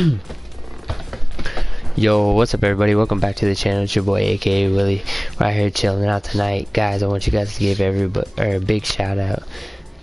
Yo, what's up everybody? Welcome back to the channel. It's your boy aka Willy. Right here chilling out tonight. Guys, I want you guys to give everybody or er, a big shout out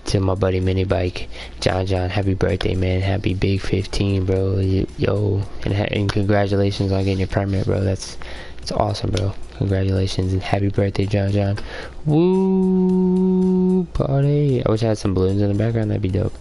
to my buddy Mini Bike. John John, happy birthday man. Happy big 15, bro. Yo, and, and congratulations on getting your permit, bro. That's that's awesome, bro. Congratulations and happy birthday, John John. Woo party. I wish I had some balloons in the background, that'd be dope.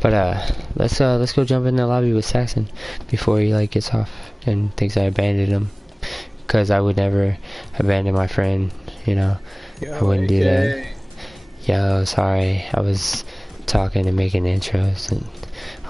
But uh let's uh let's go jump in the lobby with Saxon before he like gets off and thinks I abandoned him. Cause I would never abandon my friend, you know. Yo, I wouldn't do that. Yo, sorry. I was talking and making intros and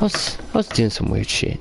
I was I was doing some weird shit.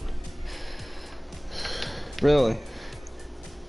Really?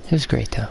It was great though.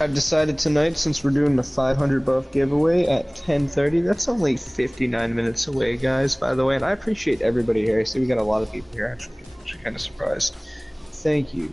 I've decided tonight, since we're doing the 500 buff giveaway at 10:30, that's only 59 minutes away, guys. By the way, and I appreciate everybody here. I see we got a lot of people here, actually, which I'm kind of surprised. Thank you.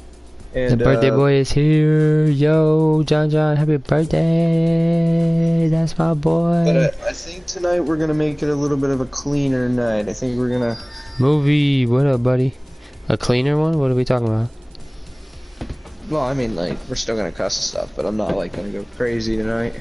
And, the birthday uh, boy is here. Yo, John John, happy birthday. That's my boy. But uh, I think tonight we're going to make it a little bit of a cleaner night. I think we're going to... Movie, what up, buddy? A cleaner one? What are we talking about? Well, I mean, like, we're still gonna cuss and stuff, but I'm not, like, gonna go crazy tonight.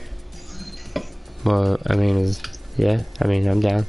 Well, I mean, is, yeah, I mean, I'm down.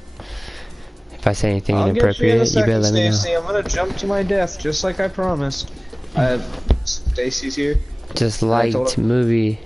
If I say anything I'll inappropriate, you, you better let me know. I'm gonna jump to my death, just like I promised. Uh, Stacy's here. Just liked movie.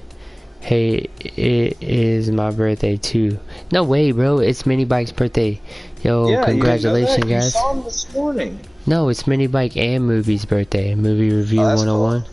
Hey, it is my birthday too. No way, bro. It's Mini Bike's birthday. Yo, yeah, congratulations, you know guys. You saw him this morning. No, it's Mini Bike and Movie's birthday. Movie review oh, 101. Cool.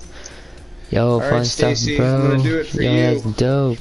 Yo, All fun right, stuff, Stacey, bro. I'm gonna do it for yeah, you. that's dope.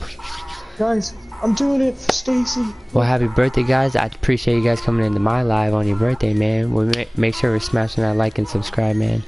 Guys, I'm doing it for Stacy. Well, happy birthday, guys. I appreciate you guys coming into my live on your birthday, man. We'll make sure we're smashing that like and subscribe, man.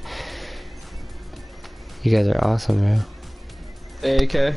You guys are awesome, bro. Hey, AK?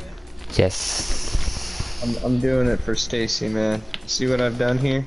Yes. I'm, I'm doing it for Stacy, man. See what I've done here?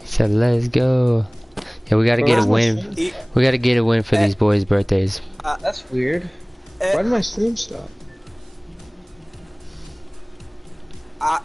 He said, let's go. Yeah, we gotta get a win. We gotta get a win for these boys' birthdays. Uh, that's weird. Why did my stream stop? Uh,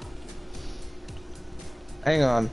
Hang on.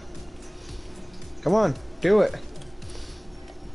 Come on, do it.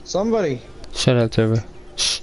Somebody. Shut up, Trevor. Shh.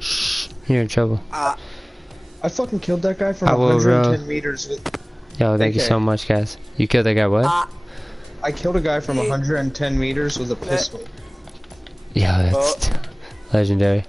Shh. You're in trouble. Uh, I fucking killed that guy from 110 meters with... Yo, thank okay. you so much, guys. You killed that guy what? Uh, I killed a guy from 110 meters with a pistol. Yeah, that's oh. legendary.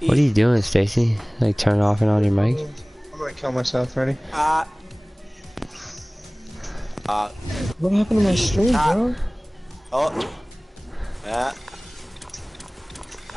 What are you doing, Stacy? Like turn off and on your mic? I'm gonna kill myself. Ready? Uh. Uh. What happened to my stream, uh, bro? Oh. Yeah.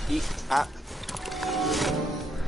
Eat. Ah.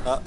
Uh.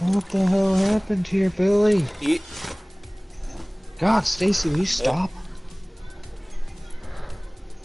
What the hell happened here, Billy? Eat. God, Stacy, will you stop?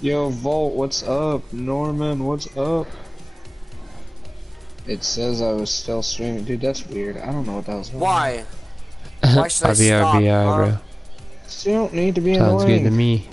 Yo, Volt, what's up? Norman, what's up? It says I was still streaming. Dude, that's weird. I don't know what that was. Why? Why should I stop, BR, huh? bro. You don't need to be Sounds annoying. good to me.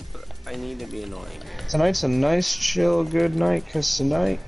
I need to be annoying. Tonight's a nice, chill, good night, cause tonight...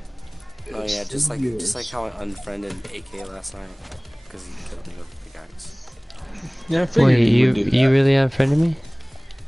Oh yeah, just like just like how I unfriended AK last night, because he Yeah, I figured Wait, you, you really unfriended me?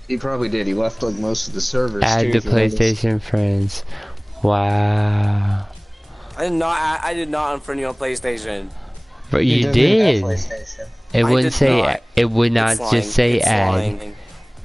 He probably did. He left like most of the servers. Add too, the PlayStation friends. Wow. I did not. I, I, did not unfriend you on PlayStation. But you did. It wouldn't say. Not. It would not it's just say it's add. Lying.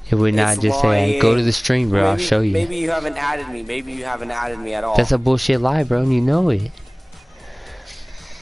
It would not it's just lying. say add. Go to the stream, bro. Maybe, I'll show you. Maybe you haven't added me. Maybe you haven't added me at all. That's a bullshit lie, bro, and you know it.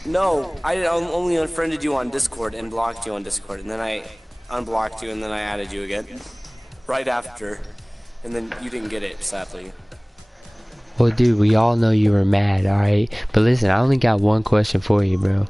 No, I only unfriended you on Discord and blocked you on Discord, and then I unblocked you, and then I added you again right after, and then you didn't get it, sadly. Well, dude, we all know you were mad, alright? But listen, I only got one question for you, bro.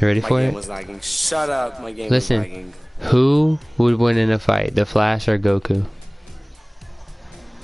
You ready my for it? Was lagging. Shut up, my game listen, was lagging. who would win in a fight, the Flash or Goku?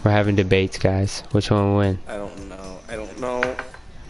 We're having debates, guys. Which one will win? I don't know. I don't know.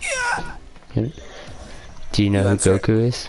Yeah. Do you know who Goku is?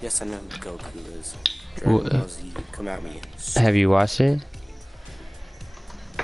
Yes, I know who Goku is. Dragon come at me. Have you watched it?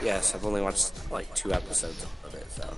Yes, I've only watched like two episodes of it, so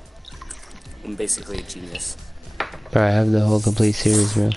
I'm basically a genius. Bro, I have the whole complete series, bro.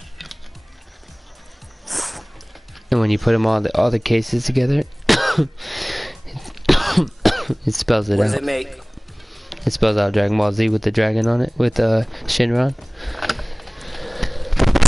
And when you put them all the all the cases together, It spells it What does out. it make? It spells out Dragon Ball Z with the dragon on it, with uh, Shenron.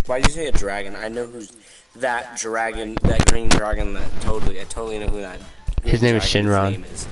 Why did you say a dragon? I know who's that dragon, that green dragon. That totally, I totally know who that. His name is Shenron. name is.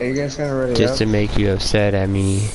Are you guys gonna ready Just up? to make you upset at me.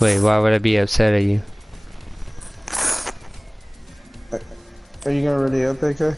Wait, why would I be upset at you? Are you gonna ready up, AK?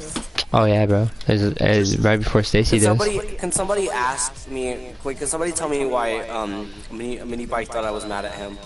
Oh yeah, bro. As, as right before Stacy Can does. somebody, can somebody ask me? Wait, can somebody tell me why um mini mini bike thought I was mad at him?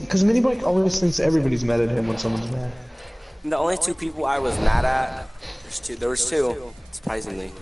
Because mini bike always thinks everybody's mad at him when someone's mad. The only two people I was mad at, there's two. There was two, surprisingly.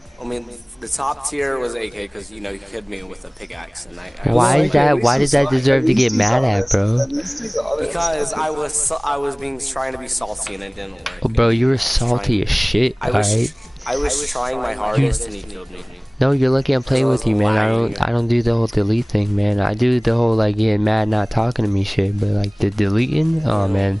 I mean, the top tier was AK because you know he hit me with a pickaxe, and I. I Why is that? Why does that deserve to get mad at, bro? At least he's honest. Because I was I was being trying to be salty and it didn't work. Oh, bro, you were salty as shit. I was Alright. I was trying my hardest and he killed me. No, you're lucky I'm playing with you, man. I don't. I don't do the whole delete thing, man. I do the whole like getting mad, not talking to me shit. But like the deleting, oh man,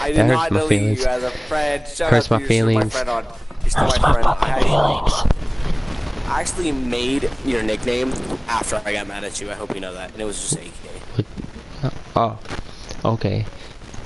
that hurts my feelings. you as a friend. Shut Hurts my feelings. My friend on, you're still my friend. I, I actually made your nickname after I got mad at you. I hope you know that. And it was just AK. Oh, okay.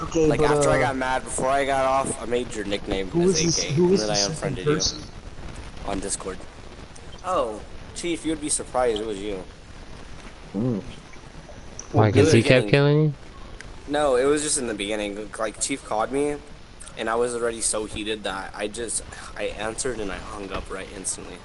Okay, Like but, after I uh, got mad, before I got off, I made your nickname Who as is this? AK, Who and then I this second unfriended you on Discord. Oh, Chief, you'd be surprised it was you. Why? Cause he good. kept killing you. No, it was just in the beginning. Like Chief called me, and I was already so heated that I just I answered and I hung up right instantly.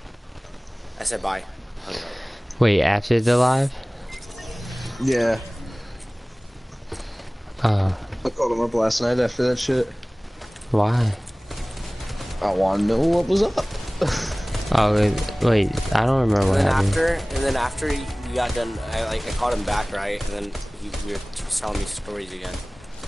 I said bye. Wait, after the live? Yeah. Oh, I called him up last night after that shit. why? I want to know what was up. Oh wait, wait, I don't remember what And then happened. after, and then after we got done, I like I called him back right, and then he, we were just telling me stories again.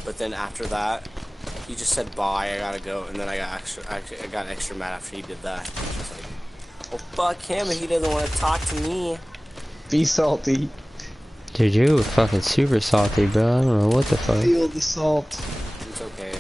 But then after that, he just said bye. I gotta go, and then I got extra. Actually, I got extra mad after he did that. Well, fuck him. if He doesn't want to talk to me. Be salty. Dude, you were fucking super salty, bro. I don't know what the fuck. Feel the salt. It's okay.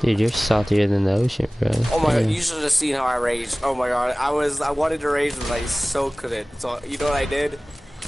Dude, you're saltier than the ocean, bro. Oh my Damn. god, you should have seen how I raged. Oh my god, I was I wanted to rage, but I so couldn't. So you know what I did?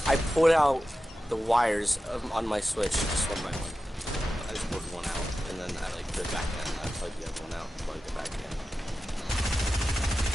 I pulled out the wires of, on my switch just one by one. I just pulled one out, and then I like put it back in.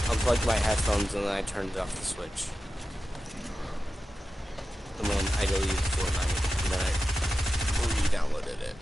Unplugged my headphones, and then I turned off the switch. And then I deleted Fortnite, and then I re-downloaded it.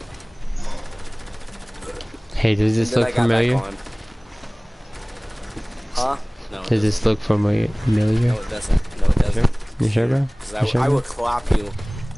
Hey, does this look I familiar? Huh? No. Does this look familiar? No, it doesn't. No, it doesn't. You sure, bro? You I, sure, I bro? will clap you.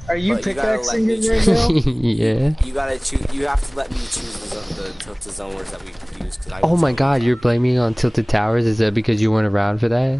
Are you But you gotta pickaxing me him right now? yeah. You gotta choose. You have to let me choose the, zo- the tilted zone words that we could use. Cause I Oh my god, you're blaming on Tilted Towers? Is that because you weren't around for that?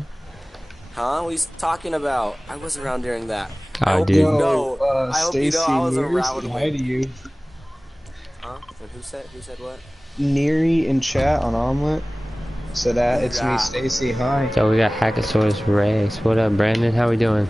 Huh? What are you talking about? I was around during that. I Oh, hope dude. you know. uh, I hope you know Stacy, I was Neary around said when- hi to you. Huh? And who said? Who said what? Neary in chat on Omlet said, uh, it's me, Stacy, hi. So we got Hackosaurus Rex. What up, Brandon? How we doing?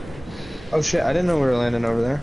Oh shit, I didn't know we were landing over there.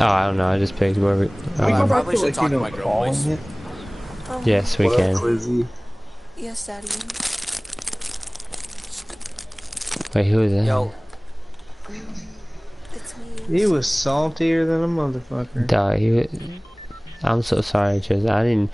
Oh, I don't know. I just picked where we I Uh, go probably to, should like, talk you to my girl calling voice. it? yes, we What up, can. Lizzie? Yes, Daddy. Wait, who is that? Yo, It's me. He was saltier than a motherfucker. Dog, he wa- I'm so sorry, Tristan. I didn't.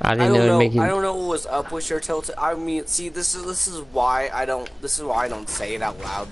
I I didn't don't know, know. to make I you. don't know what was up with your tilt. I mean, see, this is this is why I don't. This is why I don't say it out loud.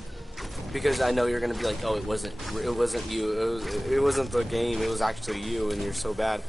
Because I know you're gonna be like, oh, it wasn't, it wasn't you, it, was, it wasn't the game, it was actually you, and you're so bad.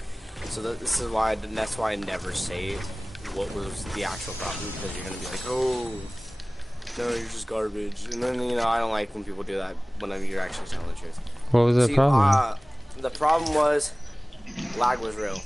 So that, this is why, I, that's why I never say what was the actual problem, because you're gonna be like, oh, no, you're just garbage, and then you know I don't like when people do that when I'm, you're actually telling the truth. What was the See, problem? Uh, the problem was lag was real,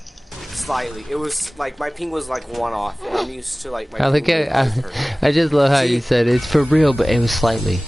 slightly. It was like my ping was like one off, and I'm used to like my. I ping at. I. I just love how you said it's for real, but it was slightly.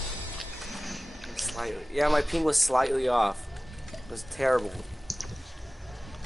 Slightly. Yeah, my ping was slightly off. It was terrible.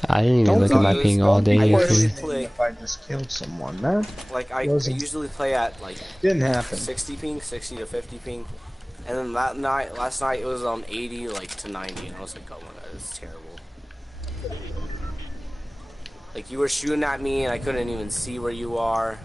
I didn't even Don't look at my ping all day I usually play- If I just killed someone, man. Like I, I usually play at like Didn't happen. 60 ping, 60 to 50 ping, and then that night, last night it was on 80 like to 90, and I was like, oh my god, this is terrible. Like you were shooting at me, and I couldn't even see where you are.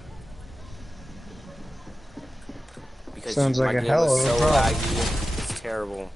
because Sounds my like a hell was of a so problem. laggy. It's terrible.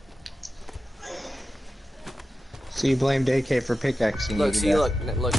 So you blamed AK for pickaxing Look, you to see, look, look.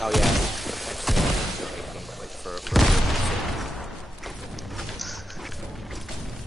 Oh yeah.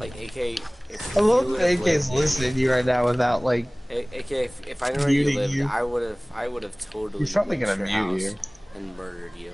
Like AK. If I love that AK's listening to you right now without like. AK, if, if I knew where you Muting lived, you. I would have, I would have totally. He's probably went to gonna mute you. And murdered you.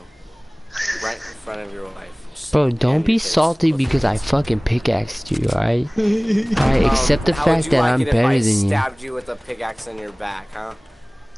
Right in front of your wife. Bro, don't be salty because I fucking pickaxed you, alright? Alright, Um, accept the how would fact that like I'm better than you. stabbed you with a pickaxe in your back, huh?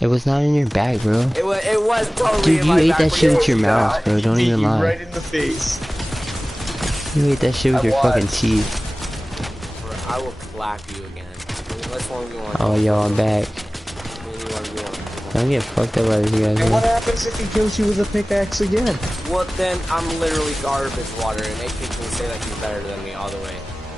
It was not in your bag, bro. It was, it was totally Dude, in you my ate back that shit with your mouth, bro. Don't even lie. Right in the face. You ate that shit with I your fucking teeth. Bro, I will clap you again. Let's 1v1. Oh, yo, I'm back. 1v1. Don't get fucked up by these guys. And what happens if he kills you with a pickaxe again? Well, then I'm literally garbage water, and AK can say that he's better than me all the way.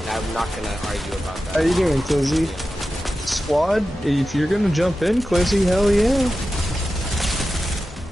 And I'm not gonna argue about that. How you doing, Clizzy? Squad, if you're gonna jump in, Clizzy, hell yeah.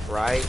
Right?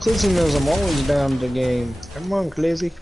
Clizzy knows I'm always down to game. Come on, Clizzy.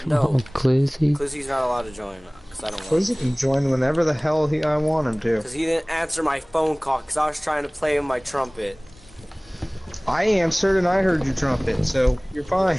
Come No. on, Clizzy. Because he's not allowed to join. Because I don't want Clizzy can join whenever the hell he I want him to. Because he didn't answer my phone call because I was trying to play with my trumpet. I answered and I heard your trumpet, so you're fine.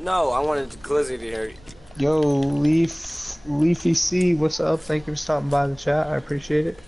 No, I wanted Glizzy to hear. You. Yo, Leaf, Leafy C, what's up? Thank you for stopping by the chat. I appreciate it.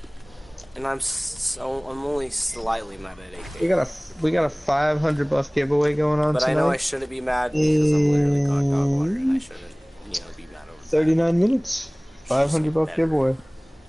And I'm so I'm only slightly mad at AK. We got a we got a 500 buff giveaway going on But I know I shouldn't be mad because I'm literally got dog water and I shouldn't, you know, be mad over that. 39 minutes. 500 buff Better. giveaway.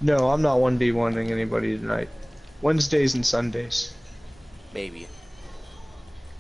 No, I'm not 1v1ing anybody tonight. Wednesdays and Sundays. Maybe.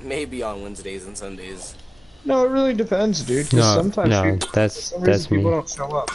Maybe on Wednesdays and Sundays. No, it really depends, dude. 'cause No, sometimes no, people, for that's some reason that's people me. don't show up.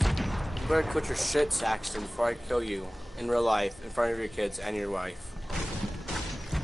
You better quit your shit, Saxton, before I kill you in real life, in front of your kids and your wife.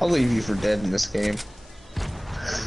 I'll leave you for dead in this game.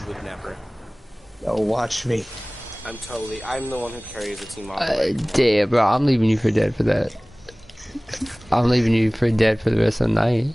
You would never. Oh, watch me. I'm totally. I'm the one who carries the team all the Uh, damn, bro, I'm leaving you for dead for that. I'm leaving you for dead for the rest of the night.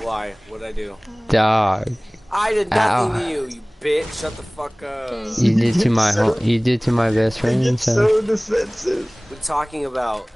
Why? What'd I do? Dog, I did nothing Ow. to you, you bitch. Shut the fuck up. you did to my So- home, you did to my best You friend. get So so defensive. What are talking about?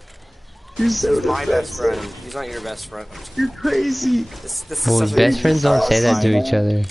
You're so He's my best friend. He's not your best friend. You're crazy. This, this well, is best friends don't say that to each other.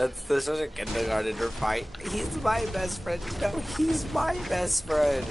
That's, that's such a kindergartner fight. He's my best friend. No, he's my best friend.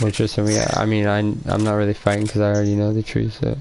Which is something. I mean, I I'm not really fighting because I already know the truth. So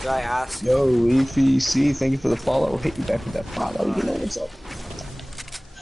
Did I ask? Yo, Leafy C, thank you for the follow. I'll hit you back with that follow. You know what's up.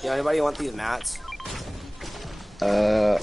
Yo, anybody want these mats? Uh,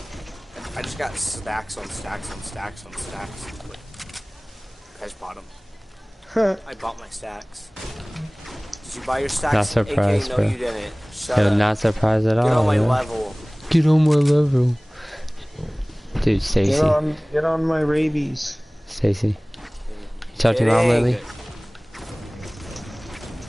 I just got stacks on stacks on stacks on stacks. I just bought them. huh. I bought my stacks. Did you buy your stacks? Not surprised, AK, no, bro. you didn't. Shut yeah, up. not surprised at Get all. on my man. level. Get on my level. Dude, Stacy, Get on, get on my rabies. Stacy. You talk to It your mom lately? good.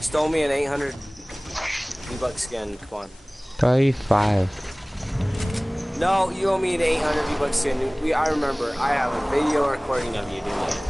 Stole me an 800 V-Buck skin. Come on. Probably five. No, you owe me an 800 V-Buck skin. We, I remember. I have a video recording of you doing it.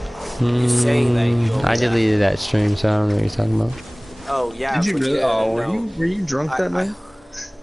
You're saying that you hmm, owe me I that. deleted that stream, so I don't know what you're talking about. Oh yeah. Did you really? didn't Oh, were know. you were you drunk I- that I- night?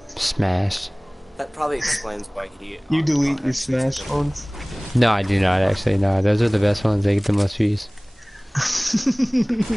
Smash. That probably explains why he. Uh, you delete on your Smash phones. No, I do not actually. No, those are the best ones. They get the most views.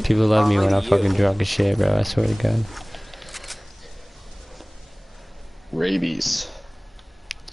People love me when I'm fucking drunk as shit, bro. I swear to God. Rabies.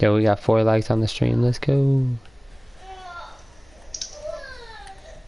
Yo, we got four likes on the stream. Let's go.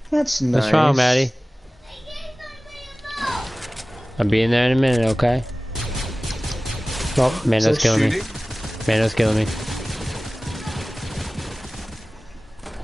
That's nice. What's wrong, Maddie? I'll be in there in a minute, okay? Oh, Mando's Still killing me. shooting? Mando's killing me.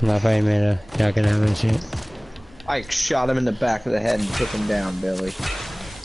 I'm not fighting Mando. You're not gonna have any shit. I shot him in the back of the head and took him down, Billy.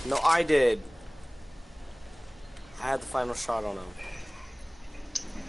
No, I did. I had the final shot on him.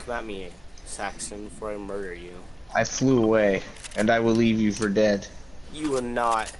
Come at me, Saxon, before I murder you. I flew away, and I will leave you for dead. You will not.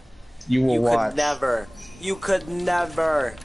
You will you watch. could never. You could never.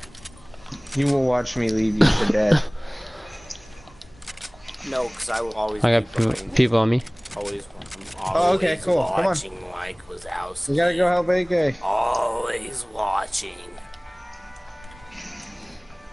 You will watch me leave you for dead. No, because I will always I got pe- people on me. Always. Oh, okay, always cool. Come on. Watching Mike Wazowski. We gotta go help AK. Always watching.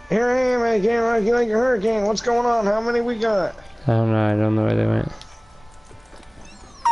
Here I am, AK, like you like a hurricane. What's going on? How many we got? I don't know. I don't know where they went.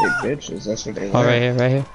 Hey, bitches, that's what they Oh, right here, right here.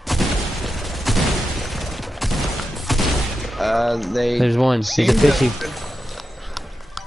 Uh, they There's one. He's a Seems to- fishy.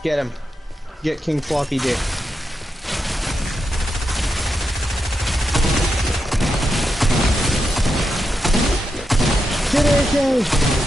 get him. Get King Floppy Dick. Get AK!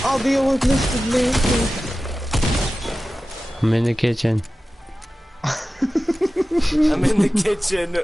I'll deal with Mr. Nancy. I'm in the kitchen. I'm in the kitchen.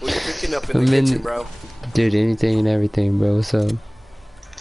What are you cooking up in I'm the in- kitchen, bro? Dude, anything and everything, bro. What's up?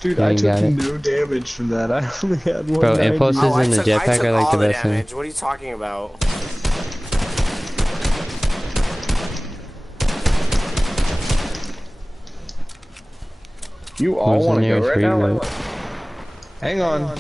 Dude, I took no damage from that. I only had one. Bro, impulse Oh, I in the I jetpack are like all the the best thing. What are you talking about? You all want to go right now? bro? Hang on.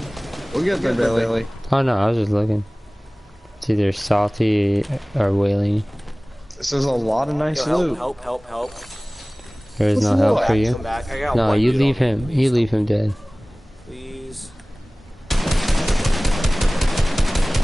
We'll get there, Billy. Oh no, I was just looking. It's either salty or whaling. This is a lot of nice Yo, help, loot. help, help, help. There is What's no help for you. Come back. I got No, you leave him. You leave him dead. Please.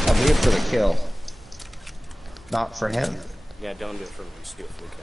I'll do it for the kill. Not for him. Yeah, don't do it for me. Just do it for the kill.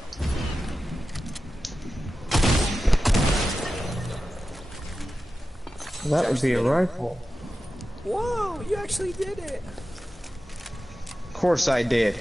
That would be a rifle. Whoa, you actually did it. Of course I did.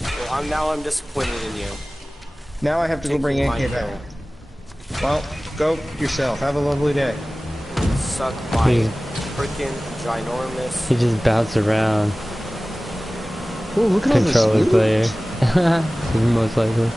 Well, I'm now I'm disappointed in you. Now I have to go bring my AK back. Well, go yourself. Have a lovely day. Suck my Hmm. freaking ginormous. He just bounced around. Oh, look at Controller all this player. Most likely.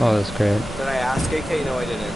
Oh, that's great. Did I ask AK? No, I didn't.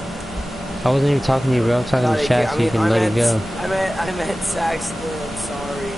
I wasn't even talking to you, bro. I'm talking Not to AK, chat I so you can I let it go. I meant, I meant Saxton. I'm sorry.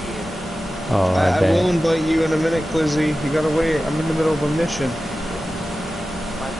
Oh, I, I, I will invite you in a minute, Clizzy. You gotta wait. I'm in the middle of a mission.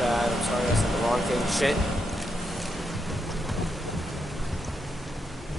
My bad. I'm sorry. I said the wrong thing. Shit.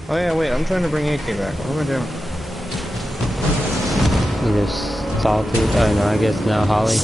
Oh yeah, wait. I'm trying to bring AK back. What am I doing? Either salty. Oh no, I guess now Holly.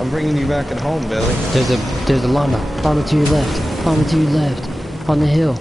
I'm bringing you back at home, Billy. There's a there's a llama. Llama to your left. Llama to your left. On the hill.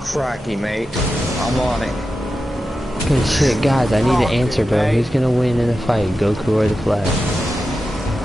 Cracky, mate. I'm on it. Good shit, guys. I need Oh, an answer, bro. okay. Who's gonna win in the fight, Goku or the Flash?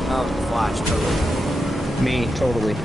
Um, Flash, totally. Me, totally.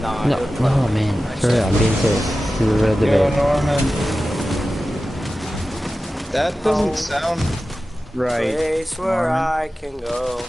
Nah, No, no, oh, man. I For should- real, I'm being serious. This is a real Yo. Norman. That doesn't Oh. sound right. Place where I can go.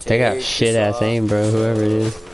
to They got shit ass aim, bro. Whoever it is. shoulders.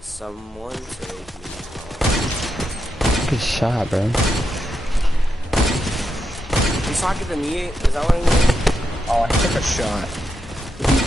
Someone take me Good shot, bro. home. He's talking to me. Is that what I mean? Oh, I took a shot.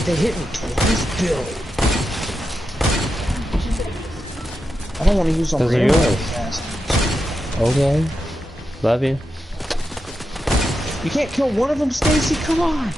They hit me twice, Billy. I don't want to use all Those my are yours. Okay. Love you. You can't kill one of them, Stacy. Come on.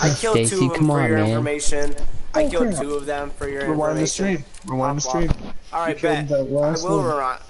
I killed two of them for on, your man. information. I killed crap. two of them for your Rewind the stream. Rewind the Wop, wop. stream. All right, You bet. I will one. rewind.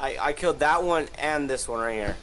I, I killed that one and this one right here.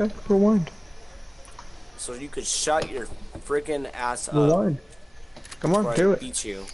Okay, rewind. So you could shut your freaking ass up. Rewind. Come on, do it. beat you.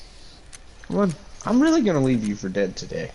Come on. I'm really gonna leave you for dead today.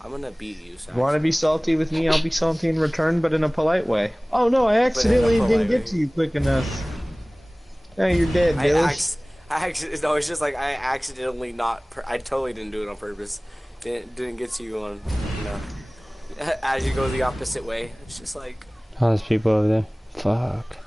I'm gonna beat you, Sax. Want to be salty with me? I'll be salty in return, but in a polite way. Oh no, I accidentally didn't way. get to you quick enough. Now you're dead, I, acc- I actually no, it's just like I accidentally not. Per- I totally didn't do it on purpose. Didn't didn't get to you on, you know. As you go the opposite way, it's just like All those people over there. Fuck.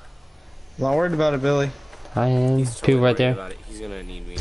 Not worried about it, Billy. I am. he's totally people right there. About it. He's gonna need me.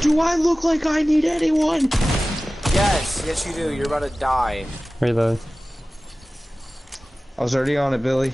Do I look like I need anyone? Yes, yes you do. You're about to die. Reload. I was already on it, Billy.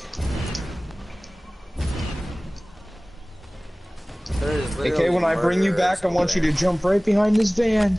There is Okay, when I bring you back, I want you to jump right behind this van.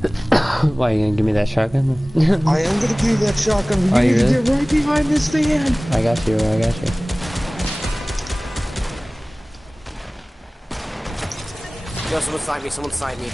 Why are you gonna give me that shotgun? I am gonna give you that shotgun. You Are you need really? to get right behind this van. I got you. I got you. there. Yo, someone snipe me. Someone snipe me.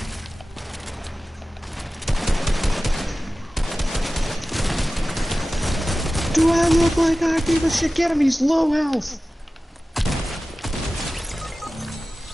Do I look like I gave a shit? Get him. He's low health.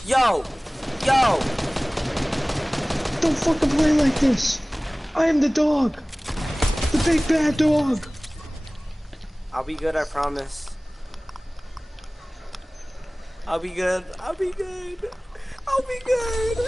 Yo! Yo! Don't fucking play like this. I am the dog. The big bad dog. I'll be good, I promise. I'll be good. I'll be good. I'll be good.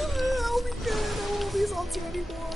I'll be good. I won't be salty anymore.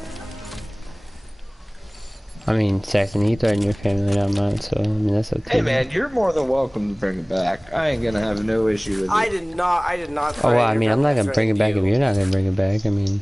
I mean, Saxon, you threatened your family, not mine, so I mean that's up to Hey man, you're more than welcome to bring it back. I ain't gonna have no issue with it. I did not. I did not. Oh well, I mean, I'm not gonna bring it back if you're not gonna bring it back. I mean,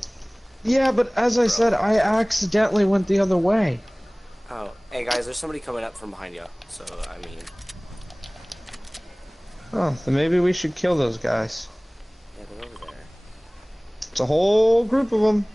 Yeah, but as I said, I accidentally went the other way. Oh, hey guys, there's somebody coming up from behind you. So I mean, Oh, then maybe we should kill those guys. yeah, they're over there. It's a whole group of them.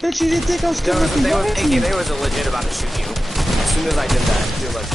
Bet you didn't think I was They coming was, they was, behind hey, you. they was legit about to shoot you. As soon as I did that, you're like,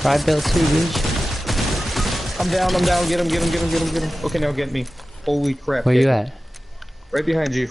Pride Belt too, bitch. I'm down, I'm down. Get him, get him, get him, get him, get him. Okay, now get me. Holy crap. Where get you me. at? Right behind you.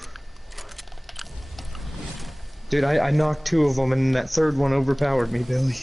Dude, I, I knocked two of them, and that third one overpowered me, Billy.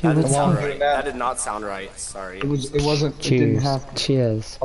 that didn't sound right. That did not sound right. Sorry. It was, it wasn't, it didn't Cheers. Oh. have. Cheers.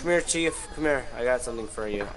Come here, Chief. Come here. I got something for you.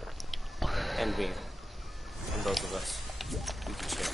And me. And both of us. We can share.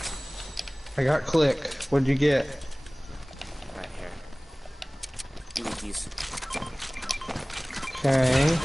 I got click. What'd you get? Right here. You eat these. Okay.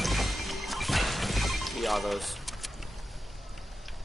Eat all those.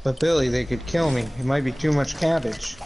But Billy, they could kill me. It might be too much cabbage.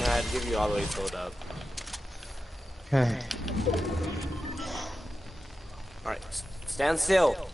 Yeah, I'd give you all the way filled up. Okay. Alright, stand still.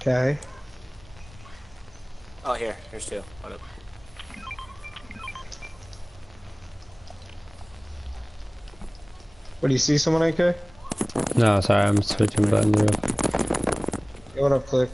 Okay. Oh, here. Here's two. What up? What do you see someone, AK? No, sorry, I'm switching buttons. Real. Yo, what up, click?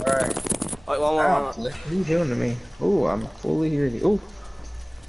Alright. Wait, one more, one Ow, more. click. What are you doing to me? Ooh, I'm fully hearing you. Ooh.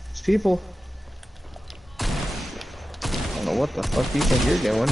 There's people. I don't know what the fuck you think you're doing.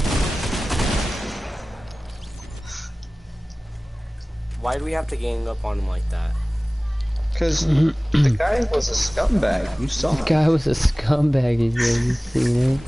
Why do we have to gang up on him like that? Cause mm-hmm. the guy was a scumbag. You saw The him. guy was a scumbag. You really seen it.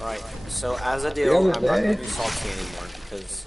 Alright, so as a The deal, I'm not gonna do salty anymore because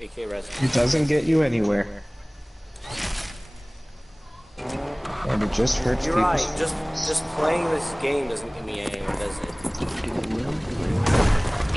AK resident. It doesn't get you anywhere. And it just hurts You're people. right. Just just playing this game doesn't get me anywhere, does it?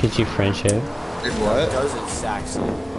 Get you friendship. It what? Does it, Saxon?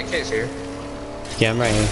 AK's here. Yeah, I'm right here.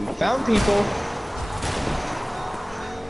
We found people.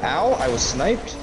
Ow, I was sniped.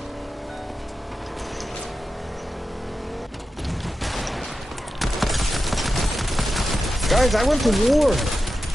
Guys, I went to war.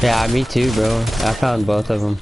Yeah, me too, bro. I found both of them.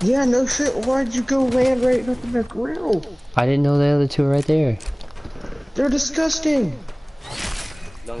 Yeah, no shit. Why'd you go land right up in the grill? I didn't know the other two were right there. They're disgusting.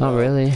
Oh, Don't really.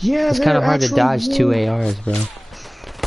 Yeah, It's kind of hard to dodge two ARs, bro.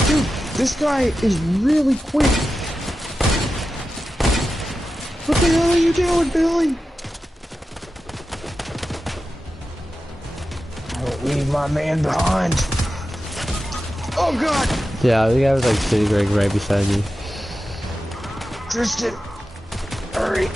Dude, this guy is really quick. What the hell are you doing, Billy? Don't leave my man behind. Oh god! Yeah, the guy was like sitting right, right beside me. Tristan! Hurry!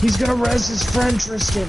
He's gonna res his friend, Tristan!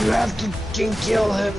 You have to king kill him.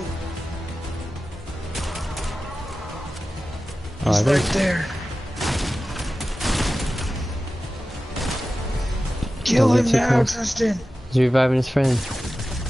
Oh, He's think right there. Kill Don't him now, close. Tristan! he's reviving his friend.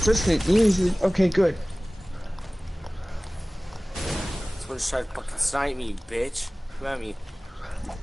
Tristan, you need to... Okay, good. Someone just tried to fucking snipe me, bitch. Come at me.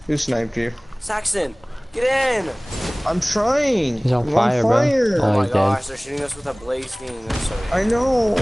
Who sniped you? Saxon, get in! I'm trying! He's on I'm fire, bro. fire. Oh, Oh, my he's dead. gosh, they're shooting us with a blaze thing. They're so. I know!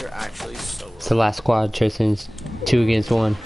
You're actually so. It's the last squad, Tristan's two against one.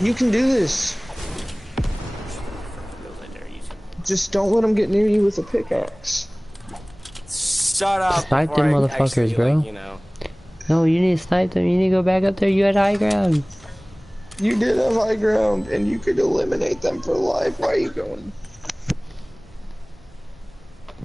You can do this! Just don't let them get near you with a pickaxe. Shut up. Snipe them motherfuckers, actually, bro. Like, you know. No, you need to snipe them. You need to go back up there. You had high ground. You did have high ground, and you could eliminate them for life. Why are you going?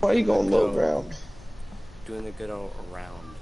Why are you going low ground? Doing the good old around.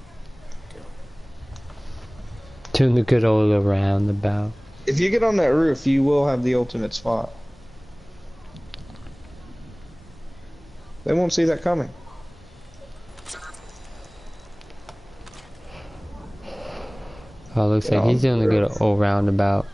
deal. Doing the good old around about. If you get on that roof, you will have the ultimate spot. They won't see that coming. Oh, looks like he's doing the good roof. old roundabout.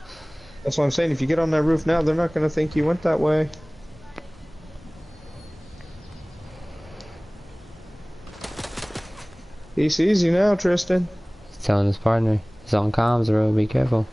That's what I'm saying. If you get on that roof now, they're not going to think you went that way. He sees you now, Tristan. He's telling his partner. He's on comms, bro. Be careful.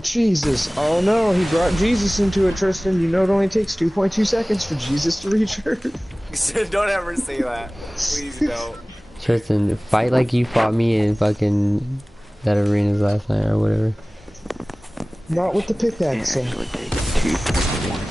Jesus. Oh no, he brought Jesus into it, Tristan. You know it only takes 2.2 seconds for Jesus to reach her. don't ever say that. Please don't. Tristan, fight like you fought me in fucking that arenas last night or whatever. Not with the pickaxe. It though. would 2.1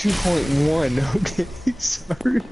2.1, okay, sorry.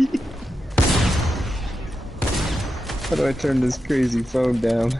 How do I turn this crazy phone down?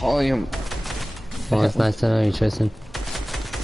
Volume. Oh, well, it's nice to know you, Tristan.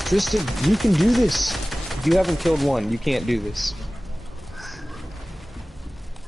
Tristan, you can do this. You haven't killed one, you can't do this.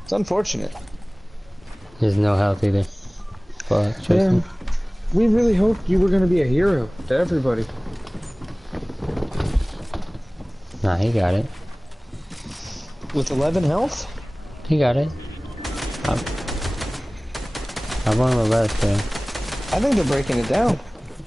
It's unfortunate. There's no health either. Fuck, Man, we really hoped you were gonna be a hero to everybody. Nah, he got it. With 11 health? He got it. I'm, I'm on the left there. I think they're breaking it down.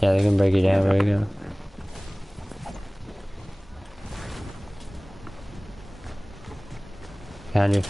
Yeah, they can break it down. There you go. Found you.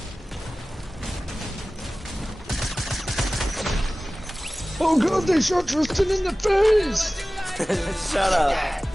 Oh god, they shot Tristan in the face! Shut up.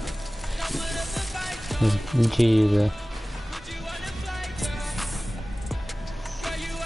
Jesus.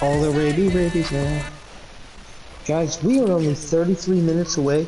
All the ready, ready now. Guys, we are only 33 minutes away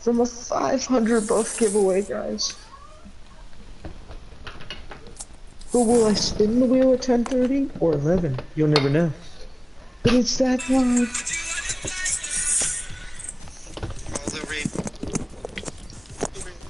from a 500 buff giveaway, guys. But will I spin the wheel at 10:30 or 11? You'll never know. But it's that time.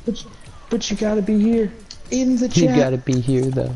But, but you gotta be here in the chat. You gotta be here though.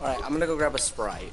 Alright, I'm gonna go grab a Sprite.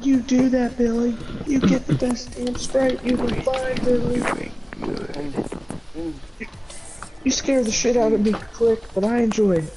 You do that, Billy. You get the best damn sprite you can find, Billy. You scare the shit out of me, Click, but I enjoy it.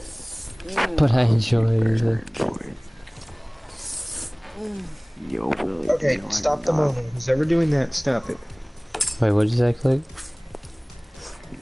But I enjoy it. Yo, Billy. Okay, you know, stop I'm the not- moaning. Who's ever doing that, stop it. Wait, what did you say, Click?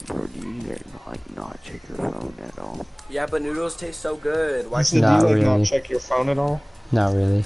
Bro, do you dare like not check your phone at all? Yeah, but noodles taste so good. Why I said Not you like not check your phone at all? Not really.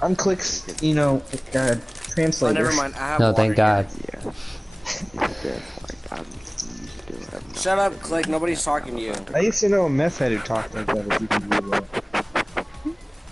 I'm Click's, you know, uh, God, Oh, translator. never mind. I have No, water thank here. God. Yeah. It's just like I'm. You still have not. Shut up, Click. Nobody's talking to you. I used to know a meth head who talked like that. If you can believe that.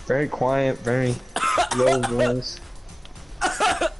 Very quiet, very low voice.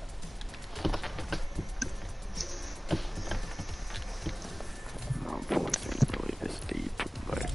I'm forcing Billy this deep, but it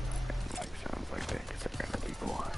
like sounds like that because they're gonna be blind.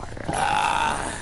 Like, uh,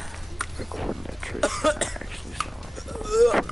according to Tristan, it actually sounds like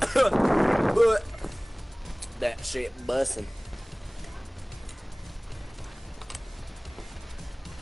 bussin'.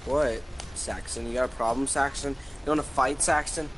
What? Saxon, you got a problem, Saxon? You wanna fight, Saxon?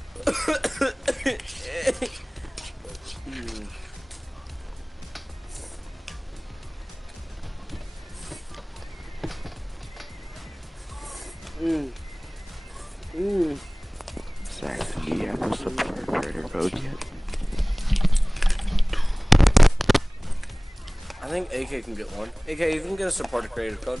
AK can get one. AK, you can get a supported creator code.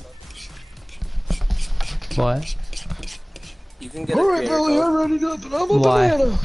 What? You can get a Alright, creator Billy, code. I ready up and I'm a Why? banana.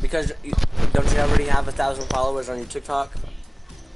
Because you, don't you already have a thousand followers on your TikTok?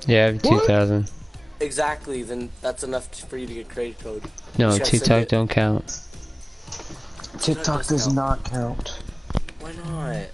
Yeah, I have 2,000. Exactly, then that's enough t- for you to get creator code. No, Just gotta send TikTok don't count. TikTok does not count. Why not?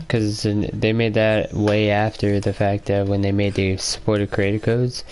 Because they made that way after the fact that when they made the supported creator codes.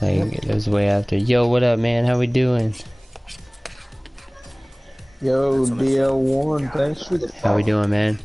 Like, it was way after. Yo, what up, man? How we doing? Yo, That's what I said. DL1, thanks for the How we doing, man?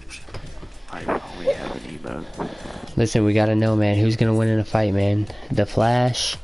I only have an emote. Listen, we gotta know, man. Who's gonna win in a fight, man? The Flash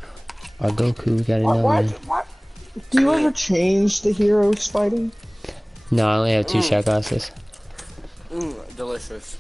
or Goku? We gotta What, know, what, man. what? Do you ever change the heroes fighting? No, I only have two Mm. shot glasses. Mm, delicious.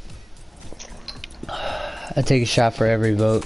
I take a shot for every vote.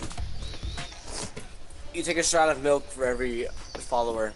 You take a shot of milk for every follower.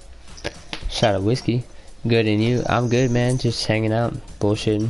Shot of whiskey. Good in you. I'm good, man. Just hanging out, bullshitting,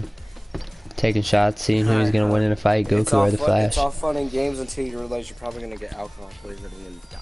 taking shots, seeing who's gonna win in a fight, Goku or the fun, Flash. It's all fun and games until you realize you're probably gonna get alcohol poisoning and die.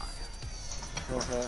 Uh-huh.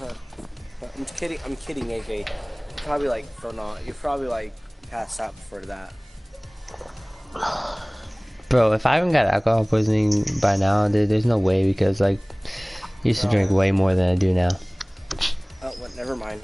Huh. Huh. I'm kidding. I'm kidding, AK. You're probably like, for not. You're probably like passed out before that. Bro, if I haven't got alcohol poisoning by now, dude, there's no way because like, used to drink way more than I do now. Oh, well, never mind.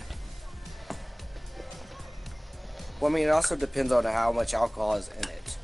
Well, I mean, it also depends on how much alcohol is in it.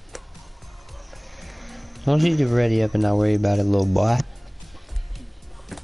Don't you get ready up and not worry about it, little boy?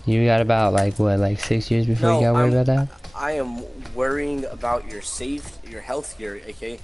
You got about like what, like six years before No, you got worried I'm- about that? I am worrying about your safe, your health here. Okay,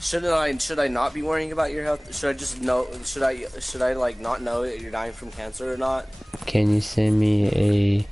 should I should I not be worrying about your health? Should I just know? Should I should I like not know that you're dying from cancer or not? Can you send me a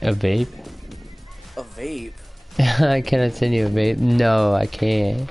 a vape? A vape. can I send you a vape? No, I can't.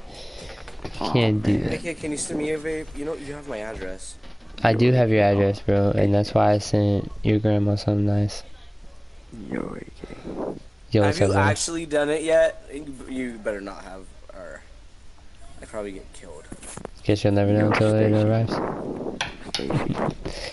Can't do that. Okay, can you send me a vape? You know you have my address. I do have your address, bro, and that's why I sent your grandma something nice. Yo, AK. Yo, have you up, actually done it yet? You- You better not have, or I'd probably get killed. Guess you'll never know until it arrives.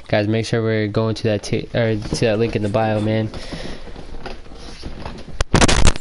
Guys, make sure we're going to that t or to that link in the bio, man.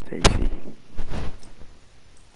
Stacy.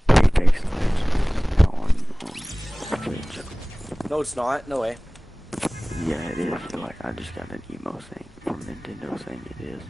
Apex Legends on, on Switch. No, it's not. No way. Yeah, it is. Like, I just got an emo thing from Nintendo saying it is.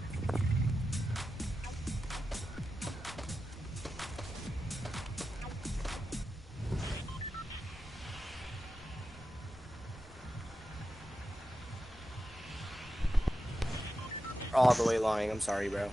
All the way lying. I'm sorry, bro.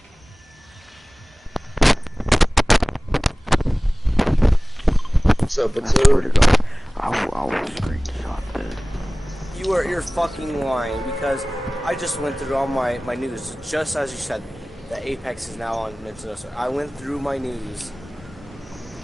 What's up, I what's swear up? to God, I will, I will screenshot the. You are you're fucking lying because I just went through all my, my news just as you said that Apex is now on Nintendo Switch. I went through my news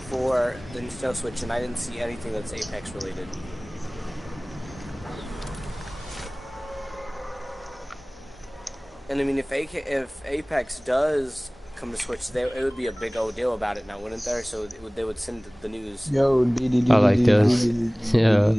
for the Nintendo Switch and I didn't see anything that's Apex related. And I mean, if AK, if Apex does come to Switch, they, it would be a big old deal about it now, wouldn't there? So it would, they would send the news. Yo, I like those. Yeah.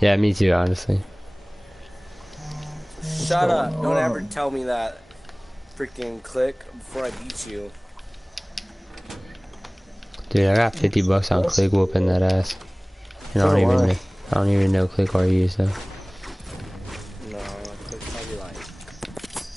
Yeah, me too, honestly. Shut up! Don't ever tell me that freaking click before I beat you. Dude, I got 50 bucks on click whooping that ass. And I don't even I. know, I don't even know click or use though. No, click's probably like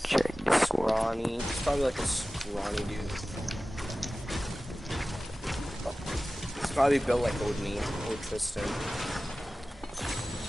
Check Discord. Scrawny. It's probably like a scrawny dude. It's probably built like old me, old Tristan.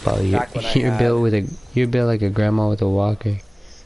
Well, you're, Back when I you're had- built with a, you're built like a grandma with a walker.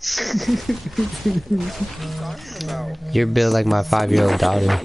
You're built like my five year old daughter.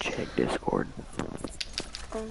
Check Discord. Oh,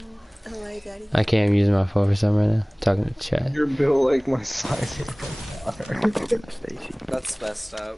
I can't use my phone for some right now. talking to chat. You're built like my five I'm talking. That's messed up.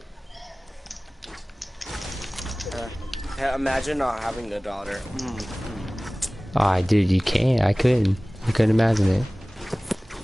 Uh, imagine not having a daughter. Mm. Aw, dude, you can't. I couldn't. I couldn't imagine it.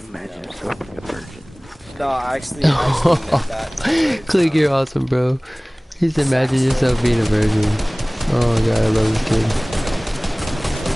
Imagine yourself being a virgin. No, I actually, actually. Click, you're awesome, bro. Just imagine yourself being a virgin. Oh god, I love this kid.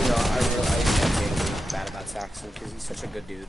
You know, I really, I can't say bad about Saxon because he's such a good dude.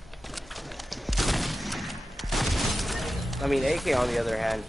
I mean, AK on the other hand,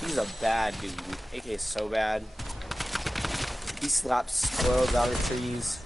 he's a bad dude. AK is so bad. He slaps squirrels out of trees.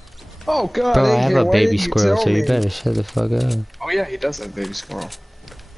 Oh god, Bro, I have a baby didn't you squirrel, tell so you better shut the fuck up. Oh yeah, he does have a baby squirrel.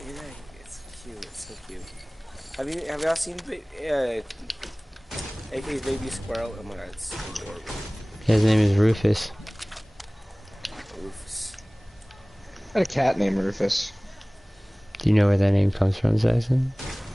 Yeah, it's cute. It's so cute. Have you have y'all seen ba- uh, AK's baby squirrel? Oh my god, it's so adorable. His name is Rufus. Rufus. I had a cat named Rufus. Do you know where that name comes from, Saxon?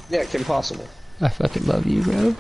Yeah, Kim Possible. I fucking love you, bro.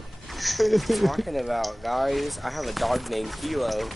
talking about, guys? I have a dog named Kilo.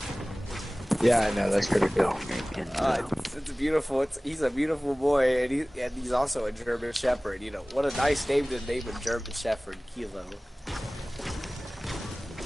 Yeah, I know. That's pretty cool. Dog. Uh, it's, it's beautiful. It's, he's a beautiful boy, and, he, and he's also a German Shepherd. You know, what a nice name to name a German Shepherd, Kilo.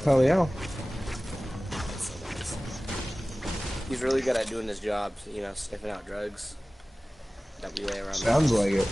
Hell yeah. That's so nice. He's really good at doing his job. You know, sniffing out drugs that we lay around. Sounds like it.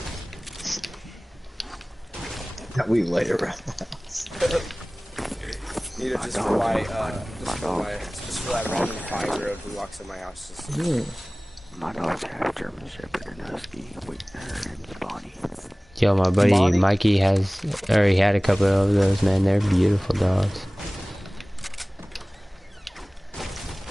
That we lay around. You know, just for my, uh, just for my, just for that random five-year-old who walks in my house. Just, My dog's half German Shepherd and Husky. Wait, her name's Bonnie. Yo, my buddy Bonnie? Mikey has, already had a couple of those, man. They're beautiful dogs.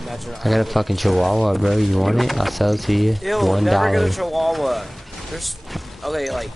imagine I got a fucking chihuahua, bro. You want it? I'll sell it to you. Ew, One never get a Chihuahua. There's, okay, like,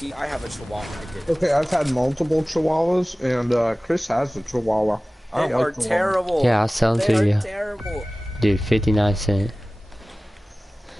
see, I have a Chihuahua. Okay, I've had multiple chihuahuas, and uh, Chris has a chihuahua. I They don't are like terrible. Yeah, I'll sell them They to are you. terrible. Dude, 59 cent.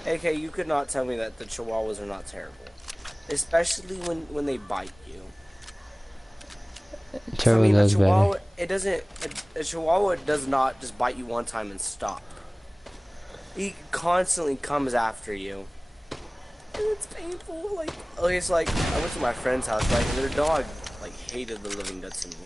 AK, you could not tell me that the Chihuahuas are not terrible, especially when when they bite you. Trevor I mean, a knows Chihuahua, better. it doesn't. A, a Chihuahua does not just bite you one time and stop. He constantly comes after you. And it's painful. Like, okay, it's like I went to my friend's house, right, and their dog like hated the living guts of me.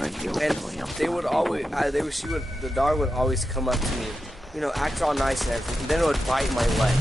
And, you And really am they would always, I, they would, she would, the dog would always come up to me, you know, act all nice and everything, and then it would bite my leg.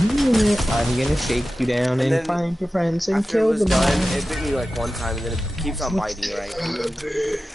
I'm gonna shake you down And and, find your friends and After it kill was them. done, all. it bit me like one time, and then it keeps on biting right? And then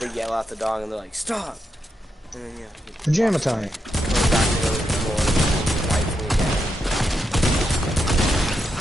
they yell at the dog, and they're like, "Stop!" And then yeah, Pajama time. goes back to the floor and bites me again.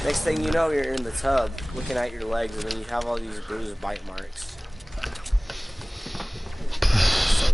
Next thing you know, you're in the tub, looking at your legs, and then you have all these bruised bite marks.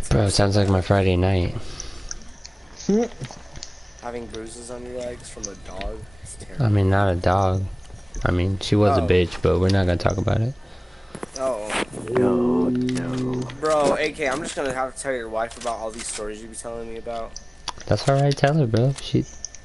Bro, sounds like my Friday night. Having bruises on your legs from a dog, it's I mean, not a dog. I mean, she was a Oh. bitch, but we're not gonna talk about it. Oh, No, no. bro, AK, I'm just gonna have to tell your wife about all these stories you be telling me about. That's alright, tell her, bro. She,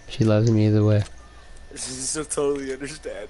she loves me either way. so totally understand.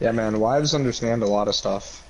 Yeah, man, wives understand a lot of stuff.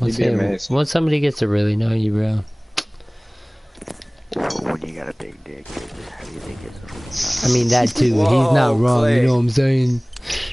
Once, You'd be they- amazed. once somebody gets to really know you, bro. Well, when you got a big dick, how do you think it's I mean, that too. He's not wrong, Clay. you know what I'm saying?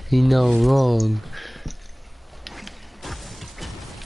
He's not wrong.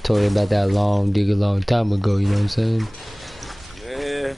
Told you about that long dig a long time ago, you know what I'm saying? Yeah.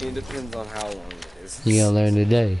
it depends on how long it is. You gonna learn today.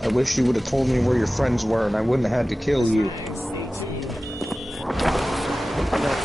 I wish you would have told me where your friends were, and I wouldn't have had to kill you.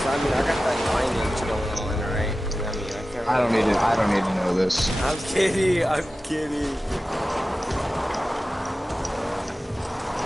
I mean, I got that nine going on, right? I mean, I can't. I don't need to. I don't need to know this. I'm kidding. I'm kidding.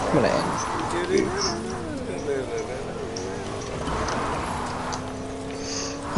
I'm gonna end. Kidding.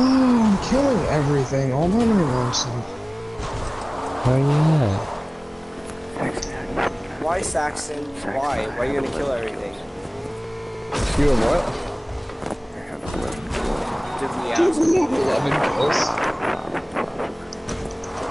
Oh, I'm killing everything all by my lonesome. Where Why Saxon? Why? Why are you gonna kill everything? You have what? I have 11 kills. Did we ask? Eleven kills.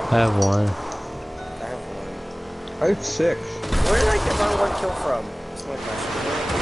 I have one. I have one. I have six. Where did I get my one kill from? That's my question. Where did I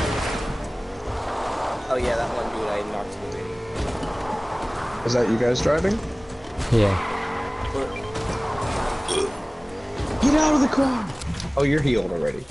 get Oh yeah, that one dude I knocked to the video. Is that you guys driving? Yeah. Get out of the car! Oh, you're healed already.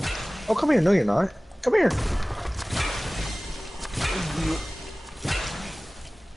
Oh, come here. No, you're not. Come here.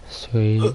Sweet.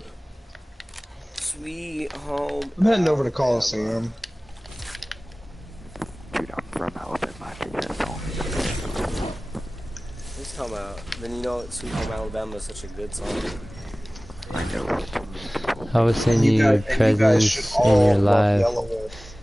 Sweet home. I'm heading over to Coliseum. Dude, I'm from Alabama. I think that song is Let's talk about. Then you know, Sweet Home Alabama is such a good song. I know it's so many people. I was sending you, guys- and you guys presents should in your life. Yellow Wolf.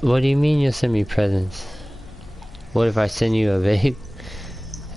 What do you mean you'll send me presents? What if I send you a vape?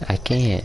I can't.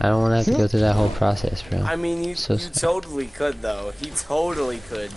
I don't want to have to go through that whole process, bro. I mean, you, So you totally could though. He totally could.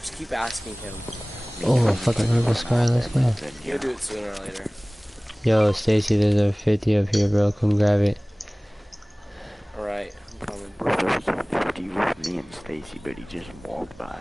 Just keep asking him. Oh, a fucking purple scar, let's go. Then, He'll do it sooner or later. Yo, Stacy, there's a 50 up here, bro. Come grab it. All right, I'm coming. Bro, there was a 50 with me and Stacy, but he just walked by.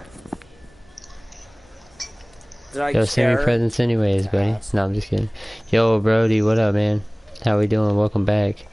I Yo, send me presents anyways, buddy. Ass. No, I'm just kidding. Yo, Brody, what up, man? How we doing? Welcome back.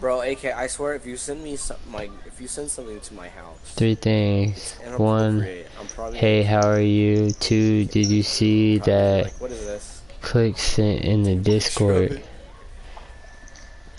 Bro, AK, I swear if you send me some, like, if you send something to my house, Three things. One, inappropriate, I'm probably hey, how are you? Two, did you see that like, what is this? click sent in the Discord?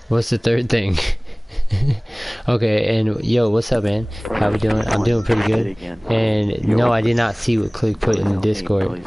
What's the third thing? okay, and yo, what's up, man? How we doing? I'm doing pretty good. And no, I did not see what Click put in the Discord.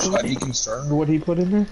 Should I be concerned what he put in there?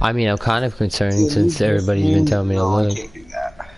I mean, I'm kind of concerned since everybody's been telling me to no, I look. can't do that.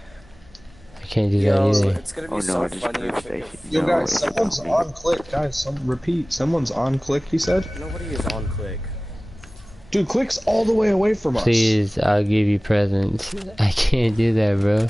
I can't do that Yo, either. it's gonna be Oh no, so I just funny proved if, if Yo guys, it's someone's not on click. Guys, some repeat. Someone's on click. He said. nobody is on click. Dude, click's all the way away from us. Please, I'll give you presents. I can't do that, bro.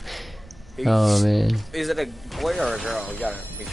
Oh man. Is it a boy or a girl? You gotta. be-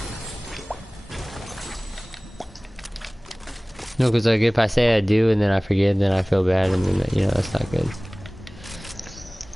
No, because like if I say I do and then I forget, then I feel bad, and then you know that's not good.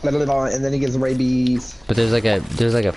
And then he gets rabies. But there's like a there's like a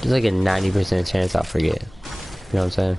there's like a ninety percent chance I'll forget. You know what I'm saying?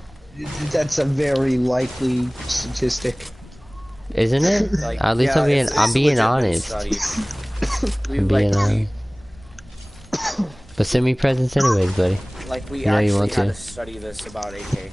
That's a very likely statistic. Isn't it? Like, At least yeah, I'm being it's- I'm being honest. I'm being honest. But send me presents anyways, buddy. like we You know you want to. to study this about AK.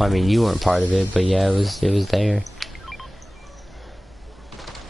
I mean, you weren't part of it, but yeah, it was it was there.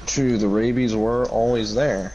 True, the rabies were always there.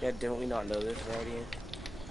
Yeah, didn't we not know this already?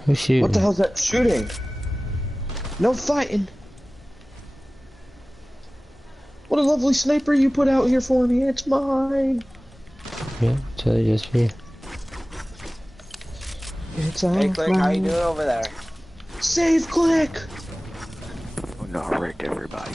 Who's shooting? What the hell's that shooting? No fighting. What a lovely sniper you put out here for me. It's mine. Yeah, it's really just for you. It's all Hey, Click, how you mine. doing over there? Save click. Oh no, I wrecked everybody.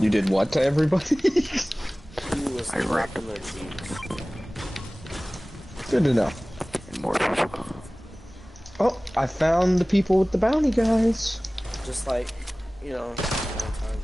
You did what to everybody? I wrecked slapping their cheeks. Good to know. And more people come. Oh, I found the people with the bounty guys. Just like, you know, a long time.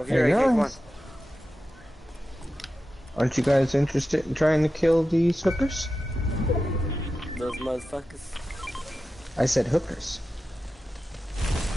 Okay, Hey, AK, come on. guys. Aren't you guys interested in trying to kill these hookers? Those motherfuckers. I said hookers.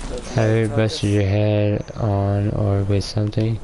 Those Have you busted your head on or with something?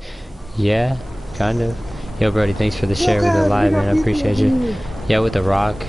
Yeah, kind of. Yo, Brody, thanks for the share with the live, man. I appreciate you. Yeah, with the rock.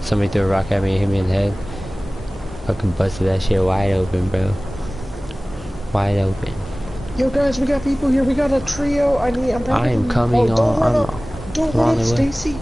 Somebody threw a rock at me and hit me in the head. Fucking busted that shit wide open, bro. Wide open. Yo guys, we got people here. We got a trio. I need. I'm I am probably- coming oh, don't on. Run I'm up. Don't I'm on run up, the way. Stacy.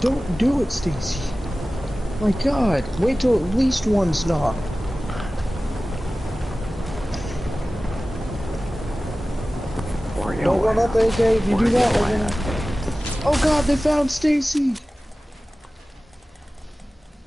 Don't do it, Stacy. My God, wait till at least one's knocked. Don't run up, AK. If you do that, we're gonna. Oh God, they found Stacy.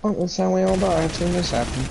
Oh, that's how we all die. I've seen this happen.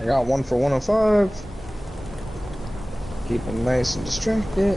I got one for 105. Keep them nice and distracted.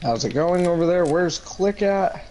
How's it going over there? Where's Click at?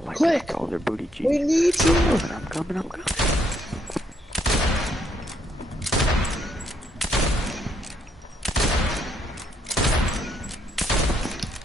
Like Click. their booty cheeks. We need you. I'm coming, I'm coming.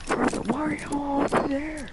Where's the Mario over there?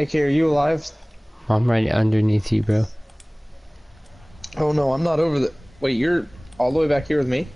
AK, are you alive? I'm right underneath you, bro. Oh no, I'm not over the. Wait, you're all the way back here with me?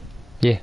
Yeah.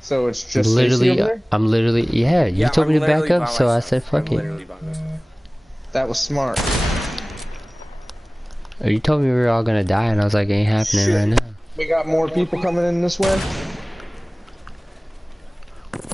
So it's just literally, over there? Uh, I'm literally, yeah, you Yeah, told I'm me to back up, so I said fuck I'm it. literally by myself. That was smart. Oh, you told me we were all gonna die, and I was like, ain't happening Shit. right now. We got more people coming in this way.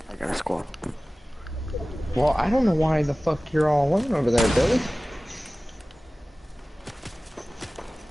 I got a squad. Well, I don't know why the fuck you're all alone over there, Billy.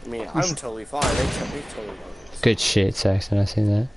I mean, I'm totally fine. They, t- they totally know this. Good shit, Saxon, I see that.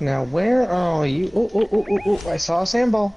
Now, where are you? Oh, oh, oh, oh, oh, I saw a sandball.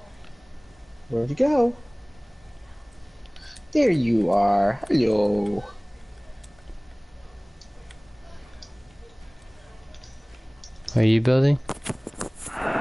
Where'd you go? There you are. Hello. Are you building?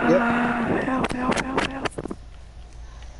Yep. Help, help, help, help.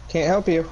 Can't help you.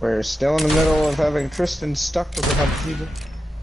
We're still in the middle of having Tristan stuck with a bunch of people.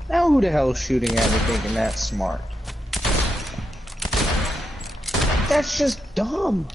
Now who the hell's shooting at me thinking that's smart? That's just dumb.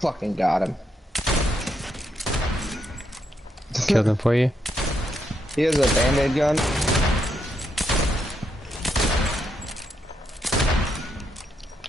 Fucking got him. Killed him for you. He has a band-aid gun.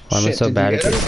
Why am I so bad at this?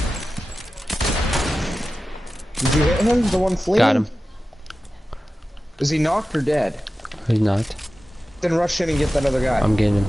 Did you hit him? The one fleeing? Got him. Is he knocked or dead? He's not. Then rush in and get that other guy. I'm getting him.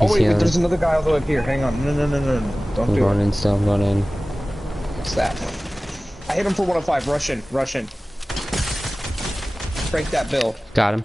oh He's wait, wait, there's another guy all the way up here. Hang on. No, no, no, no, no. Don't I'm do going it. in still. I'm going in. What's that. I hit him for 105. Rush in. Rush in. Break that bill. Got him.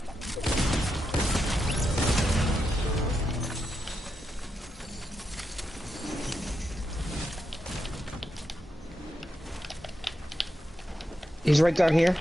He's right down here.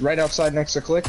Right outside next to Click.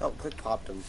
Oh, click popped him.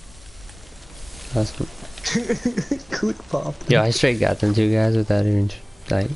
That's Click pop. Yo, I straight got them two guys without even like.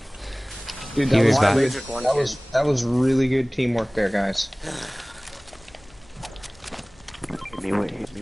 Dude, He that was was, back. really, that was that was really good teamwork there, guys. Hit me with, hit me.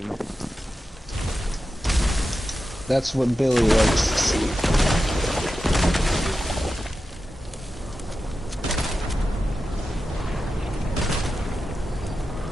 That's what Billy likes to see.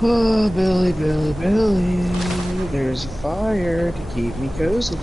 Oh, Billy, Billy, Billy, there's a fire to keep me cozy.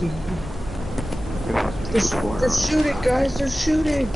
They're, they're shooting, guys, they're shooting!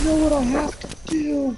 You know what I have to do?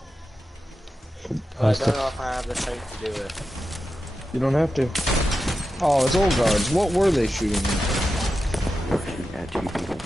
I Must don't know if I have the strength to do it. You don't have to. Oh, it's old guards. What were they shooting at? Shooting at you people.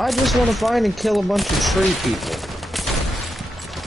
I just want to find and kill a bunch of tree people.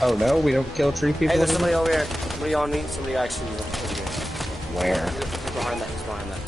Oh no, we don't kill tree people Hey, there's anymore? somebody over here. Somebody on me. Somebody actually over here. Where? He's behind that. He's behind that.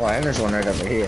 Well, and there's one right over here.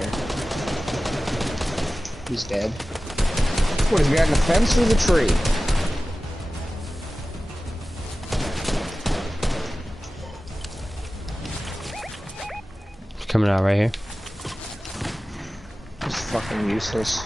He's dead. What, is he behind the fence or the tree? Coming out right here. It's fucking useless.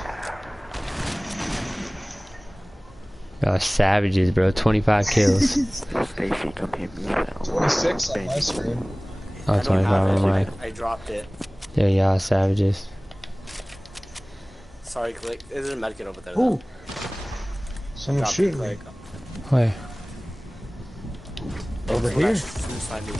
Oh, savages, bro. 25 kills. Stacy, come hit 26 on my screen. Oh, I 25 on it. mine. I dropped it. Yeah, yeah, savages. Sorry, click. There's a medkit over there. Ooh. though. Someone's Dropped it, shooting me. click. Where? Over Someone here. actually- someone sniped me,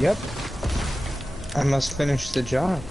me. Yep. I must finish the job.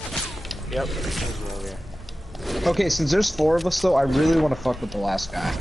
Yep, there's someone over here. Okay, since there's four of us though, I really want to fuck with the last guy.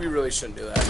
We really shouldn't do that.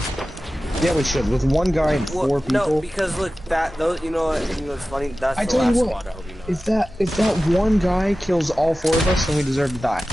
Yeah, we should. With one guy and Well, four people. no, because look, that those, you know, what- you know, it's funny. That's I the last what, squad. I hope you know. If that if that one guy kills all four of us, then we deserve to die.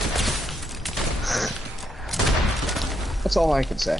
That's all I can say.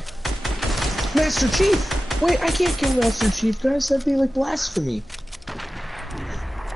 Master Chief! Wait, I can't kill Master Chief, guys. That'd be like blasphemy.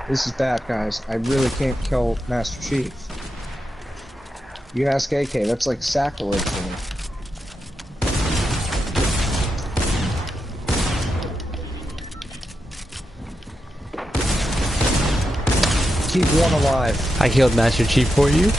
This is bad, guys. I really can't kill Master Chief. You ask AK, that's like sacrilege Keep one alive. I killed Master Chief for you.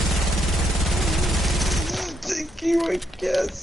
Thank you, I guess.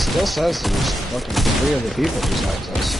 Still says there's fucking three other people besides us.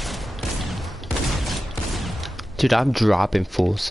Dude, I'm dropping fools.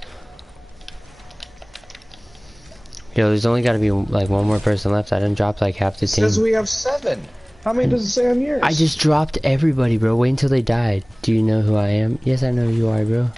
Yo, there's only gotta be like one more person left. I didn't drop like half the It team. says we have seven. How many does it say on yours? I just dropped everybody, bro. Wait until they died. Do you know who I am? Yes, I know who you are, bro.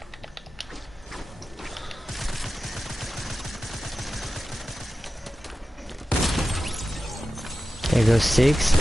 There goes six.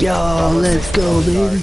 Yo, let's go, baby.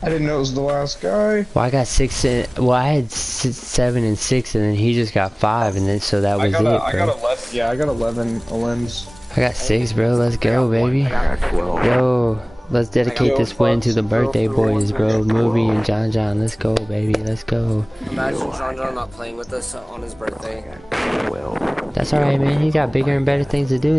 I didn't know it was the last guy. Well, I got six. And, well, I had s seven and six, and then he just got five, and then so that I was got it, a, bro. I got eleven. Yeah, I got eleven limbs. I got six, bro. Let's go, baby. I got 12. Yo, let's dedicate this win to the birthday Bro, boys, bro. Movie and John John. Let's go, baby. Let's go. Imagine John John not playing with us on his birthday. I got 12. That's alright, man. He got bigger and better things to do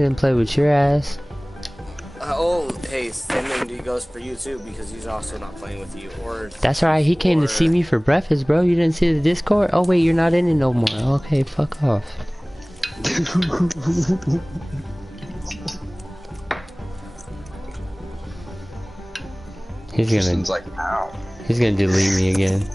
than play with your ass. Uh, oh, hey, same thing goes for you too because he's also not playing with you. Or That's right. He came to see me for breakfast, bro. You didn't see the Discord? Oh wait, you're not in it no more. Okay, fuck off. He's gonna Tristan's like, ow. he's gonna delete me again.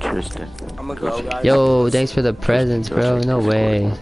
Tristan. I'm gonna go, guys. Yo, thanks for the presents, bro. No Discord. way.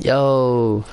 Yo,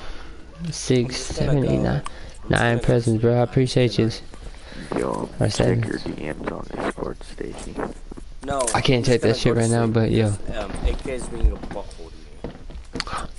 six, just gonna seven, eight, go. nine, just nine gonna presents, bro. I appreciate you. Yo, Or check seven. your DMs on Discord, Stacy. No, I can't he's take that shit right now, but yo. Um, AK is being a butthole to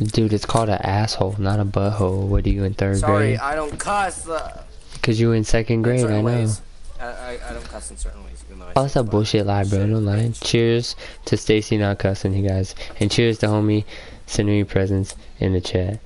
me. Dude, it's called an asshole, not a butthole. What are you in third Sorry, grade? I don't cuss. Uh, Cause you in second in grade, I know. ways. I, I, I don't cuss in certain ways. Even though I Oh, say that's a bullshit lie, bro. Shit, Don't lie. bitch. Cheers to Stacy not cussing, you guys. And cheers to homie sending me presents in the chat.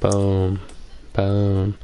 Boom. Boom.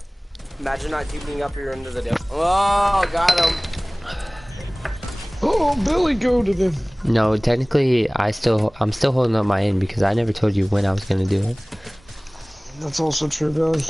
Imagine not keeping up your end of the deal. Oh, got him. Oh, Billy goaded him. No, technically, I still, I'm still holding up my end because I never told you when I was gonna do it. That's also true, Billy.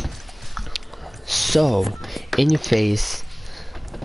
So, in your face.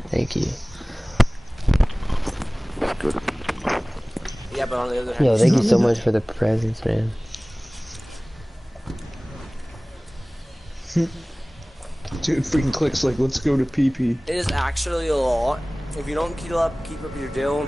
Thank you. Let's go to Yeah, but on the other hand, Yo, thank you so much for the presents, man. Dude, freaking clicks like, let's go to PP. It is actually a lot. If you don't keep up, keep up your deal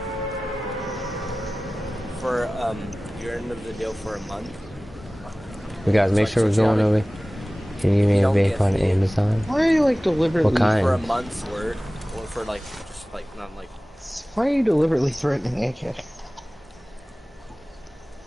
for um your end of the deal for a month. You guys, make like sure we're going over. Can you give me a vape on paid. Amazon? Why are you like deliberately? What kind? For a month's work, or for like just like not like. Why are you deliberately threatening AK?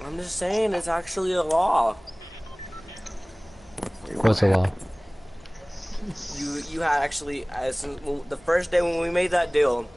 I'm just saying, it's actually a law. What's a law? You you had actually as the first day when we made that deal,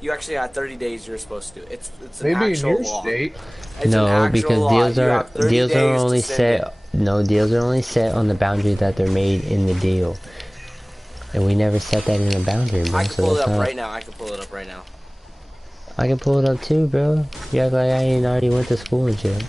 you actually had 30 days you're supposed to. It's it's an Maybe in actual your law. state. It's no, because law. deals You are deals are only set. it. No, deals are only set on the boundary that they're made in the deal, and we never set that in a boundary, bro. I can so pull it up not. right now. I can pull it up right now. I can pull it up too, bro. You act like I ain't already went to school and shit.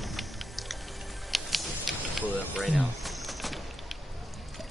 Pull it up right now.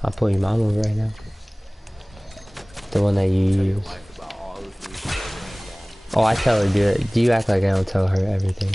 I'll pull your mom over right now. The one that you use. wife about all of these. Oh, I tell her, do it. Do you act like I don't tell her everything?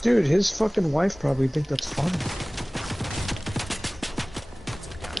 Dude, his fucking wife probably think that's funny.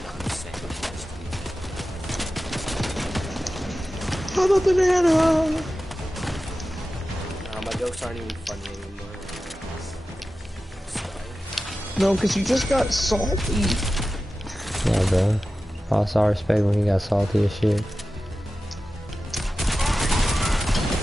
I'm just saying, it's nice to meet I'm a banana. you. Uh, my jokes aren't even funny anymore. No, because you just got salty. Yeah, bro. Lost all respect when he got salty as shit.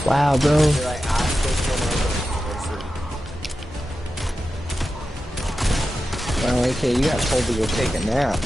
Wow, bro. Did I ask this one or Well, AK, you got told to go take a nap.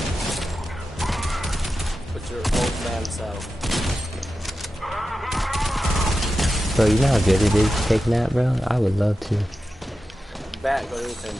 But your old man self. Bro, you know how good it is to take a nap, bro? I would love to. Bet, go to the thing.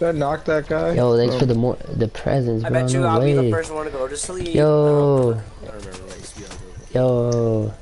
Did I knock that guy? Yo, thanks Oh. for the more the presents, I bro. bet you no I'll be the first one to go to sleep. Yo. I don't, I don't remember what it's Yo.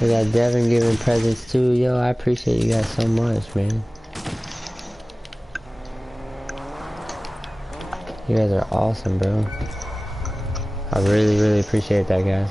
We got Devin giving presents too. Yo, I appreciate you guys so much, man. You guys are awesome, bro. I really, really appreciate that, guys.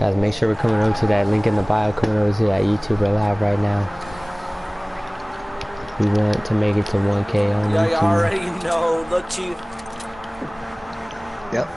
Guys, make sure we're coming over to that link in the bio, coming over to that YouTube live right now. We want to make it to 1K on Yeah, you YouTube. already know. Look, Chief. Yep.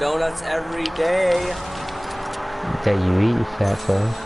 Donuts every day. That you eat, you fat fuck.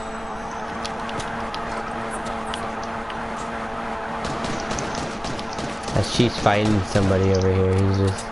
That's Chief's fighting somebody over here. He's just,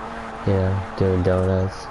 you know, doing donuts.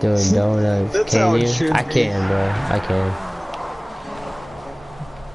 Doing donuts. Can you? should I be. can, bro. I can.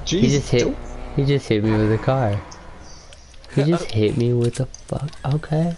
Jeez, He just hit. He just hit me with a car. He just uh, hit me with a fuck. Okay.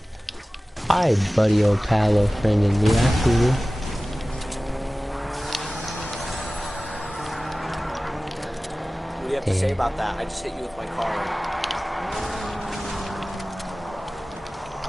Alright, buddy, old pal, old friend, and me. I see you. What do you have to say about that? I just hit you with my car.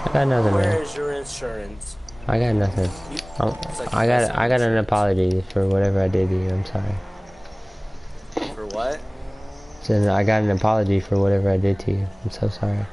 I got nothing, Where man. is your insurance? I got nothing. You, um, I'm- like I got I got an apology for whatever I did to you. I'm sorry. For what? So I got an apology for whatever I did to you. I'm so sorry.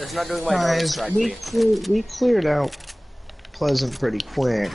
It's not doing my donuts Guys, we, cle- we cleared out Pleasant pretty quick.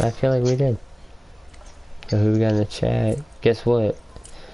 I feel like we did. So who we got in the chat? Guess what?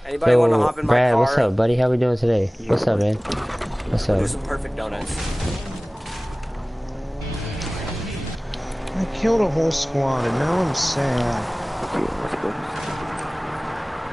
Anybody Yo, want to hop in my Brad, car? what's up, buddy? How we doing today? What's up, man? What's Do up? some perfect donuts. I killed a whole squad and now I'm sad. Yeah, let's go.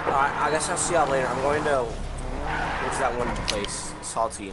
Alright, I guess I'll see y'all later. I'm going to. What's that one place? Salty.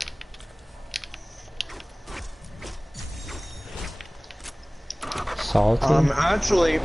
Salty? Um, actually.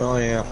Oh yeah.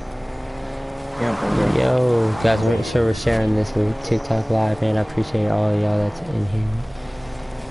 Yeah. Yo, guys, make sure we're sharing this with TikTok Live, man. I appreciate all of y'all that's in here.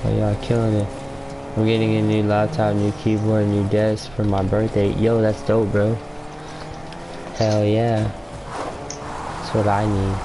Oh, y'all killing it. I'm getting a new laptop, new keyboard, new desk for my birthday. Yo, that's dope, bro. Hell yeah. That's what I need.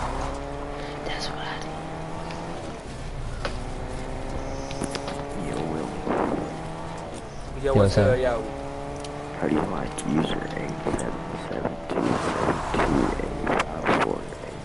That's what I need. Yo, Will. Yo, Yo, what's what's up? up? Yo. How do you like username seven seven two seven two eight five four eight?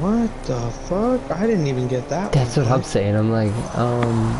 What the fuck? I didn't even get that That's one. what I'm saying. I'm like, um,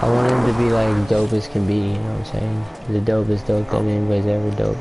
I want him to be like dope as can be. You know what I'm saying? The dopest dope that anybody's ever dope.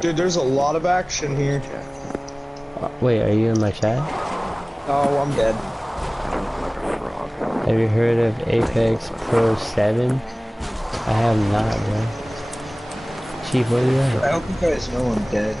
Dude, there's a lot of action here. Uh, wait, are you in my chat? Oh, I'm dead. Have you heard of Apex Pro 7? I have not, bro. Chief, what are you I at? hope you guys know I'm dead.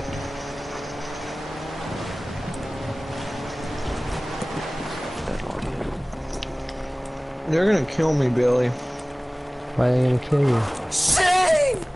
They're gonna kill me, Billy. Why are they gonna kill you?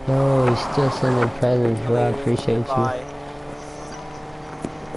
Shame! No, he's still sending presents, bro. I appreciate you.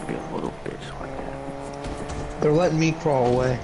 Be a little bitch like that. They're letting me crawl away.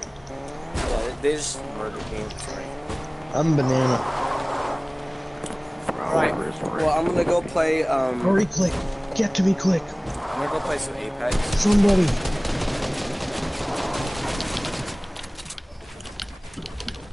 Yeah, they they just murdered me. I'm banana. Alright, well, I'm gonna go play, um, Hurry, click. Get to me, click. I'm gonna go play some Apex. Somebody.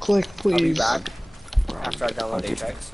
Click, please. I'll be please. back after I download Apex.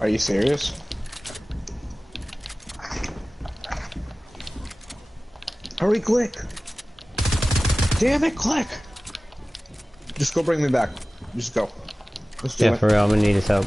Are you serious? Hurry, click. Damn it, click. Just go bring me back. Just go. Let's do Yeah, it. for real, I'm gonna need his help.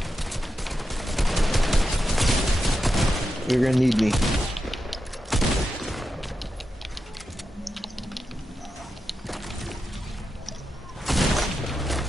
You're gonna need me.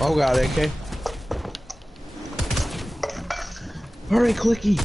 Oh god, AK. Hurry, clicky.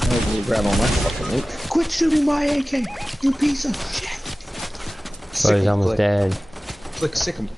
I need to grab all my fucking loot. Quit shooting my AK, you piece of shit. Bro, Sick he's almost click. dead. Click, sick him.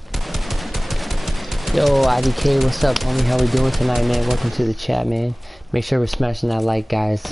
Yo, IDK, what's up, homie? How we doing tonight, man? Welcome to the chat, man. Make sure we're smashing that like, guys.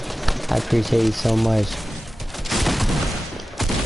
I appreciate you so much.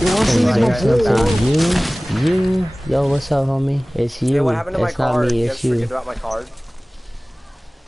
You want And to like something. You, you, yo, what's up, homie? It's you. Hey, what happened to my it's not card? me, it's guys you. forget about my card?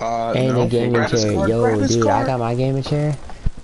Uh, And no. the gaming Grab chair. card, Yo, grab his dude, I got my gaming chair.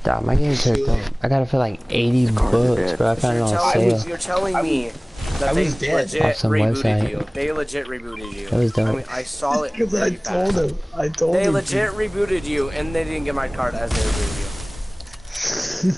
Dog, my gaming chair, dope. I got it for like 80 bucks, dead. bro. I found it You're on telling, sale. you're telling me that I they was dead. legit Off some rebooted website. you. They legit rebooted you. That was dope. I mean, I saw it Because I told fast. him. I told They him. legit rebooted you, and they didn't get my card as they rebooted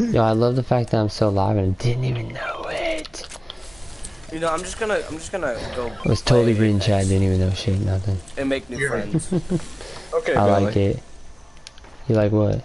you. Yo, I love the fact that I'm still alive and didn't even know it. You know, I'm just gonna, I'm just gonna go. I was totally play reading Apex chat, didn't even know shit, nothing. and make new You're- friends Okay, I Billy. like it. You like what?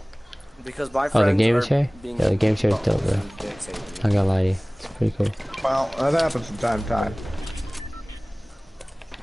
because my Oh, the gaming are chair? Yeah, the gaming is dope, bro. and didn't say anything. I'm not gonna lie to you. It's pretty cool. Well, that happens from time to time.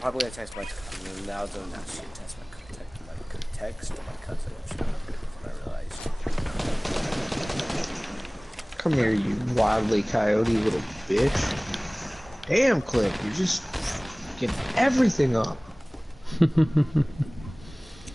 Probably gonna text my cousin. Now doing that shit. Text my text my text my cousin. When I realized. Come here, you wildly coyote little bitch. Damn, Click, you're just getting everything up. AK.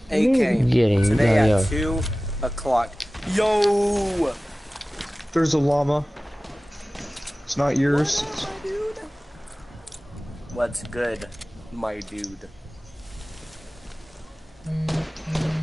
Getting, Today yo, at yo. two o'clock. Yo. There's a llama. It's not yours. What's good, my dude? Mm, mm.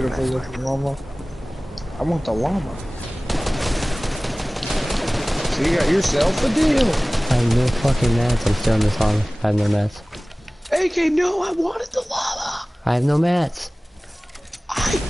Beautiful looking llama. I want the llama. So you got yourself a deal. I have no fucking mats. I'm still in this llama. I have no mats. AK, no, I wanted the llama. I have no mats. I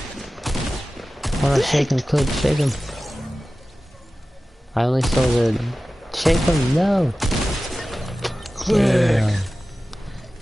Hold on, shake him, clip, shake him. I only stole the... Shake him, no! click. Yeah.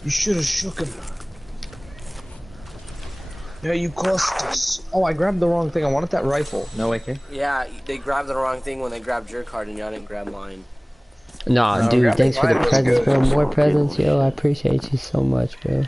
You should have shook him. Yeah, you cost us. Oh, I grabbed the wrong thing. I wanted that rifle. No, AK. Yeah, they grabbed the wrong thing when they grabbed your card and y'all didn't grab mine. Nah, No, dude, thanks for the presents, bro. More presents, yo. I appreciate you so much, bro.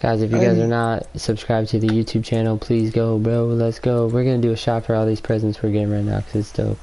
Guys, if you guys Um, are not subscribed to the YouTube channel, please go, bro. Let's go. We're gonna do a shop for all these presents we're getting right now, cause it's dope.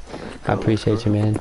I appreciate you, man.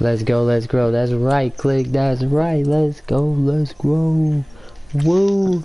Let's go, let's grow. That's right, click. That's right. Let's go, let's grow. Woo.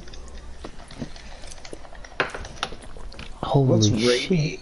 Holy What's shit. rating?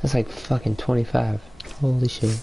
That's like fucking 25. Holy shit.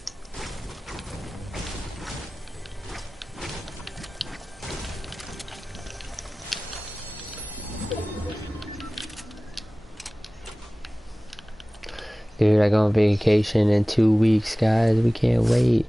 Dude, I go on vacation in two weeks, guys. We can't wait.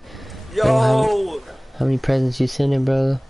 Yo! Oh, How many presents you sending, bro?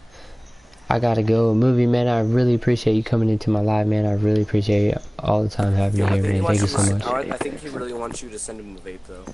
I gotta go. Movie, man, I really appreciate you coming into my live, man. I really appreciate you all the time having me I here, man. Thank you you so much. I I think he really wants you to send him a vape, though.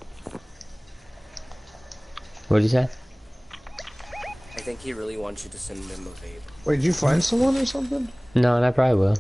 What'd you say? I think he really wants you to send him a vape. Wait, did you find someone or something? No, and I probably will,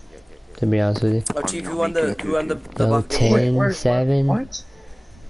to be honest with you. Oh, Chief, who won the who won the the Yo, buff 10, Where- where- 7. What?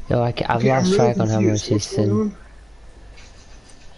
Yo, I, I've Okay, lost really track on how much confused. he's What's going sent. on?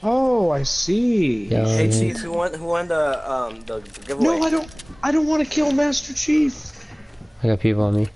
Oh, I see. Yo, Hey. Chief, who won who won the um the giveaway? No, I don't. I don't want to kill Master Chief. I got people on me.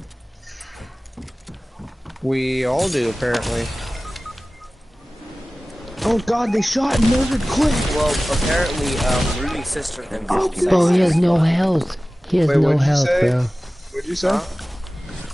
We all do, apparently. Oh God, they shot and murdered Click. Well, apparently, um, Rudy's sister and Oh, Bro, he has no health. He has Wait, no health, say? bro. What'd you say? Huh?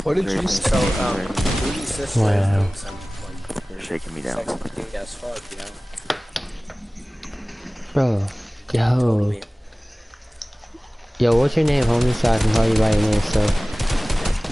What did you say? So, um, Rudy's sister Wow. and some They're shaking me down. sexy as fuck, yeah. Bro. Yo. Yo, what's your name, homie? So I can call you by your name, so.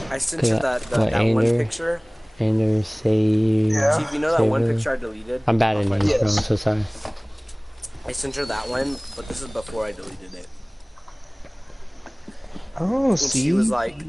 I sent you Yeah, that, that, what, that one Ander? picture. Anders, save. Yeah. Chief, you know that one picture I deleted? I'm bad at Off my names, bro. I'm so sorry. I sent her that one, but this is before I deleted it. Oh, And see. she was like,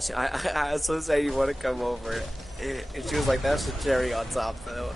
she, I, I, I was so sad you want to come over. And she was like, that's the cherry on top, though.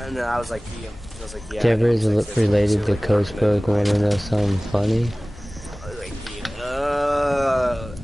And then I was like, yeah. I was like, yeah. I Deborah know, is I'm rel- sexist. She related to like, Coach "No, Book. no, no." Wanna know something funny? I yeah.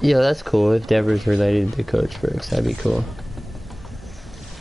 Yo, that's cool. If Deborah's related to Coach Brooks, that'd be cool.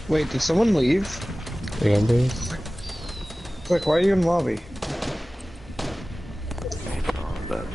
Wait, did someone leave? Anders? Quick, why are you in lobby? Oh,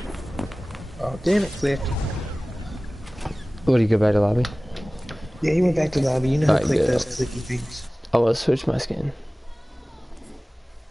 Oh, damn it, Click. What do you go back to lobby? Yeah, he went back to lobby. You know how Alright, Click does clicky things. Oh, I will switch my skin.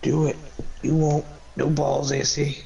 Do it. You won't. No balls, AC.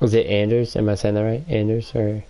Is it Anders? Am I saying that right? Anders or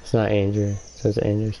it's not Andrew, so it's Anders.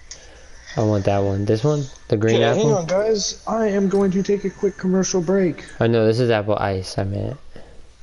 I want that one. This one? The green Okay, hang apple? on, guys. I am going to take a quick commercial break. Oh no, this is apple ice, I meant.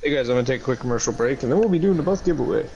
Hey guys, I'm gonna take a quick commercial break, and then we'll be doing the buff giveaway.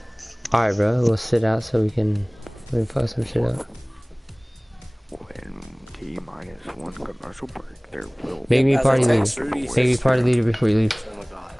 Alright bro, we'll sit out so we can we can fuck some shit up. When T minus one commercial break, there will Make me party leader. Make me party leader before you leave. Oh my god.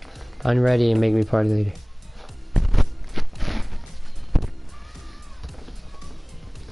Unready and make me party leader.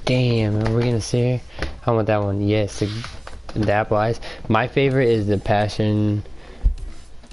Damn, are we gonna see here? I want that one. Yes, the, the apple ice. My favorite is the passion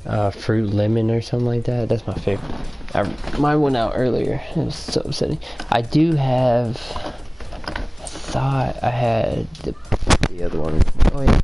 uh, fruit lemon or something like that. That's my favorite. I, mine went out earlier. It was so upsetting. I do have. I thought I had the, the other one. Oh yeah,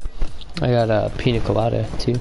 I got a pina colada too.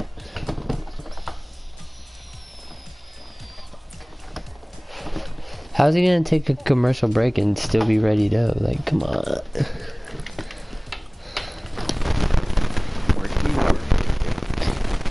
How's he gonna take a commercial break and still be ready to? Like, come on. Where do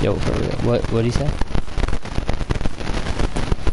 you? Yo, for real. What? What would he say? Do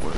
you work?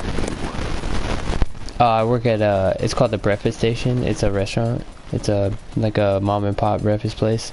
Uh, I work at uh, it's called the Breakfast Station. It's a restaurant. It's a like a mom and pop breakfast place.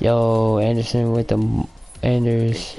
Yo, Anderson with the Anders.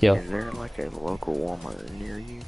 Yo, Is there like a local Walmart near you?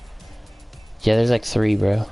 yeah, there's like three, bro.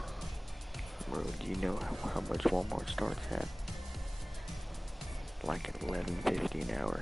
Bro, do you know how, how much Walmart starts at? Like at 11.50 an hour.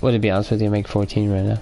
Well, to be honest with you, I make 14 right now.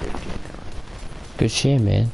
11.50 hour. Good shit, man.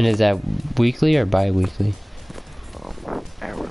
And is that weekly or bi-weekly? Um, hourly.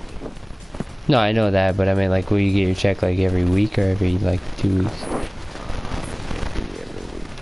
No, I know that, but I mean, like, will you get your check like every week or every like two weeks? Every, every week.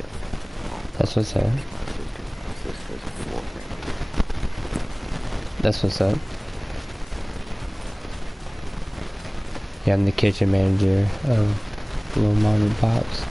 That's what's up. My sister, my sister's a floor manager. That's what's up. Yeah, I'm the kitchen manager of Little Mom and Pops.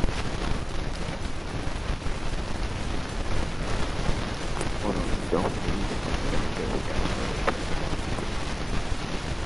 Hold on, don't leave. I'm gonna go down.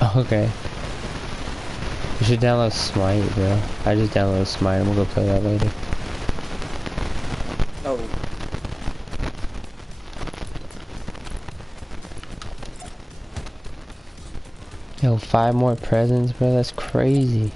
Oh, okay. You should download Smite, bro. I just downloaded Smite. I'm gonna go play that later. Oh, Yo, five more presents, bro. That's crazy.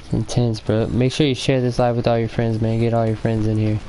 It's intense, bro. Make sure you share this live with all your friends, man. Get all your friends in here.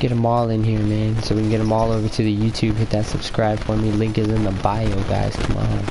Get them all in here, man. So we can get them all over to the YouTube. Hit that subscribe for me. Link is in the bio, guys. Come on.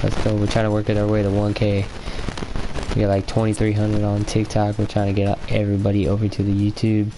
Let's go. We're trying to work it our way to 1K. We got like 2,300 on TikTok. We're trying to get everybody over to the YouTube.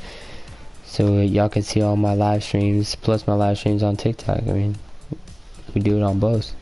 So y'all can see all my live streams, plus my live streams on TikTok. I mean, we do it on both.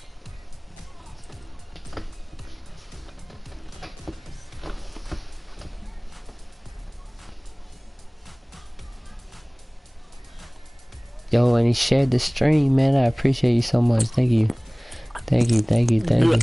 Yo, and he shared the stream, man. I appreciate you so much. Thank you. Thank you, thank you, thank you.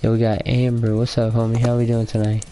Yo, we got Amber. What's up, homie? How we doing tonight?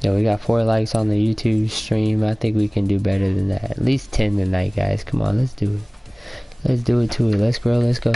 Yo, we got four likes on the YouTube stream. I think we can do better than that. At least 10 tonight, guys. Come on, let's do it. Let's do it to it. Let's grow, let's go.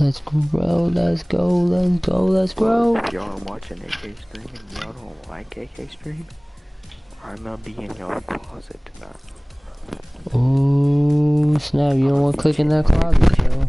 Let's grow, let's go, let's go, let's grow. If y'all are watching AK stream and y'all don't like AK stream, I'm gonna be in your closet tonight. Oh, snap. You don't want to click in that closet, yo. I'm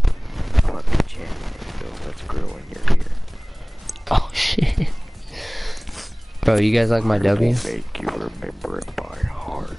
gonna be chanting so let's grow in your ear. Oh, shit. Bro, you guys like my W? Make you remember it by heart.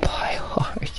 By heart.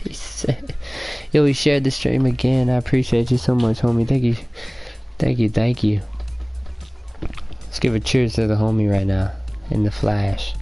Yo, we shared the stream again. I appreciate you so much, homie. Thank you. Thank you, thank you. Let's give a cheers to the homie right now. In the flash.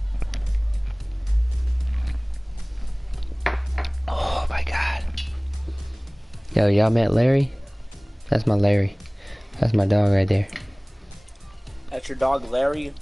Oh my god. Yo, y'all met Larry? That's my Larry. That's my dog right there. that's your dog, Larry.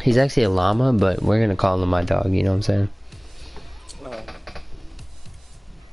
He's actually a llama, but we're gonna call him my dog, you know what I'm saying?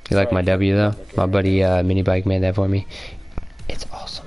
You like my W though? My buddy uh, Mini Bike made that for me. It's awesome.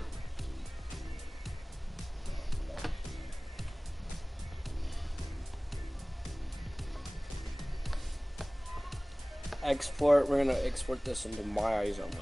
export. We're gonna export this into my eyes only.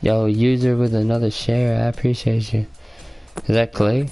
Yo, user with another share, I appreciate you. Is that Clay?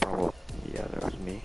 Yeah, that was me.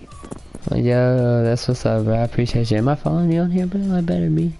Yo, that's what's up, bro. I appreciate you. Am I following you on here, bro? I better be.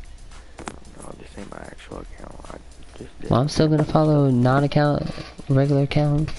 Actual account. I just did. Well, I'm still gonna follow non-account, regular account.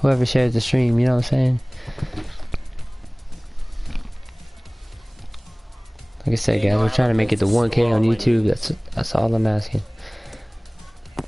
Whoever shares the stream, you know what I'm saying? Like I said, guys, we're trying to make it to 1K on YouTube. That's that's all I'm asking.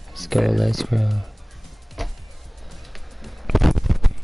Let's go, let's grow.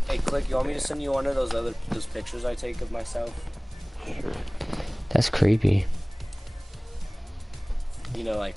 Hey, click. You want me to send you one of those other those pictures I take of myself? Sure. That's creepy. You know, like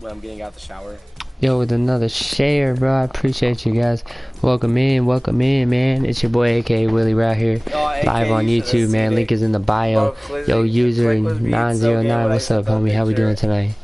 when I'm getting out the shower. Yo, with another share, bro. I appreciate you guys. Welcome in, welcome in, man. It's your boy, aka Willy, right here, Oh, live on YouTube, man. Link is in the bio. Bro, Yo, user Click was being so nine zero nine. What's up, homie? How we doing tonight?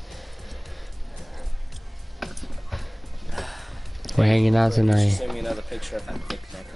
We're hanging out Wait, you should tonight. Send me another picture of that thick neck.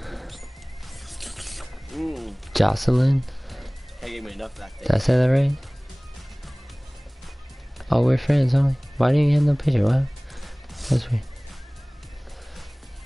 Mmm. Jocelyn, That gave me enough of that did. I say that right? Oh, we're friends, homie. Why didn't you have no picture? What? That's weird.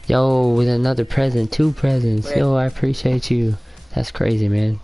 Yo, with another present, two presents. Yo, I appreciate you. That's crazy, man.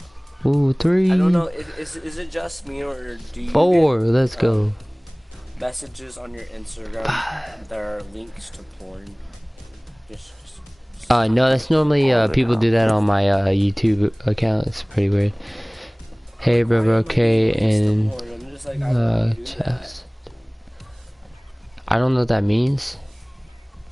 Ooh, three. I don't know. Is, is, it just me or do you Four. get, Let's um, go. messages on your Instagram that are links to porn? Just, just Uh, no, that's normally uh people do that on my uh YouTube account. It's pretty weird. Hey, bro, bro, okay, and just like, I uh, do that. chest. I don't know what that means,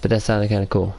but that sounded kind of cool.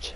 Chest.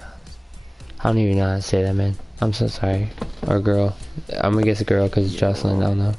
I don't even know how to say that, man. I'm so sorry. Or girl. I'm gonna guess a girl because Jocelyn. I don't know.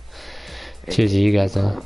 Choose you guys know.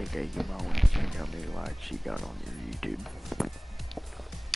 Okay, you might want to check how many likes you got on your YouTube.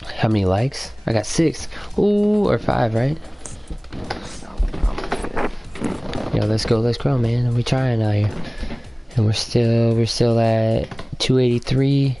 How many likes? I got six. Ooh, or five, right? Yo, let's go, let's grow, man. We trying out here, and we're still, we're still at 283.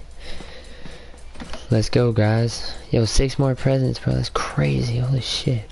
Let's go, guys. Yo, six more presents, bro. That's crazy. Holy shit.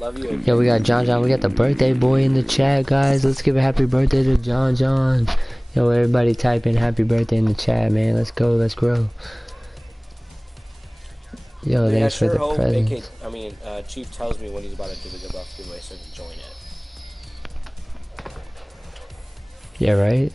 Love you. Yo, we got John John. We got the birthday boy in the chat, guys. Let's give a happy birthday to John John. Yo, everybody type in happy birthday in the chat, man. Let's go, let's grow. Yo, Yeah, I thanks for the hope presents. I mean, uh, Chief tells me when he's about to do the buff giveaway so I can join it. Yeah, right?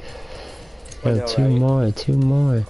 Yo, know, two right? more, two more.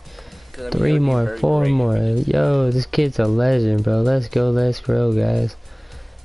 'Cause, I mean, Three more, four great. more. Yo, this kid's a legend, bro. Let's go, let's grow, guys.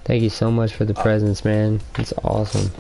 Thank you so much for the Uh, presents, man. It's awesome.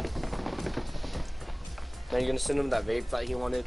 Now you're gonna send him that vape that he wanted?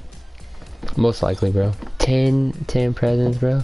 Most likely, bro. 10, 10 presents, bro.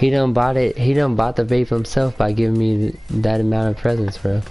He done bought it. He done bought the vape himself by giving me that amount of presents, bro.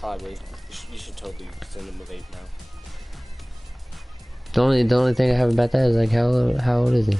Probably. You should, you should totally send him a vape now. The only, the only thing I have about that is like, how, old- how old is he?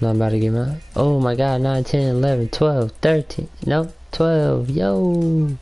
Not about to give him out. Oh my god, 9, 10, 11, 12, 13. Nope, 12. Yo.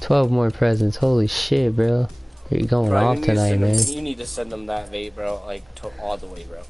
12 more presents. Holy shit, bro. You're going Bro, you off to tonight, man. you need to send him that vape, bro. Like, to, all the way, bro.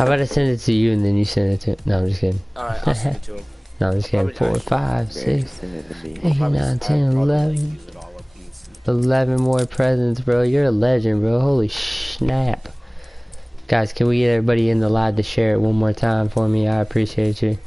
How about I send it to you and then you send it to No, I'm just kidding. Alright, I'll send it to him. No, I'm just kidding. Probably- 4, 5, 6, send it to me. Eight, nine, 10, I'd probably, like, 11. use it all up and s- 11 more presents, bro. You're a legend, bro. Holy snap. Guys, can we get everybody in the live to share it one more time for me? I appreciate you.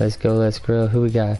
Let's go, let's grow. Who we got?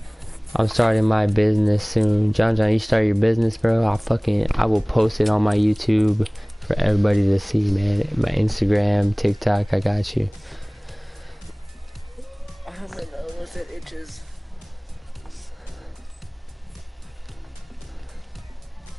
I'm starting my business soon. John John, you start your business, bro. I'll fucking, I will post it on my YouTube for everybody to see, man. My Instagram, TikTok, I got you. My nose, it itches.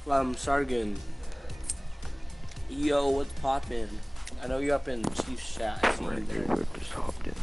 Um, Sargon. Yo, what's poppin'? I know you're up in Chief's chat. I see you Right there. there, just hopped in.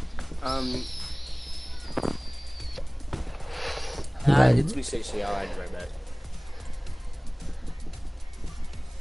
Um. You Uh, it's me, Stacey. I'll add you right back.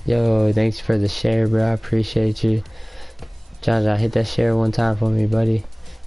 Yo, thanks for the share, bro. I appreciate you. John John, hit that share one time for me, buddy.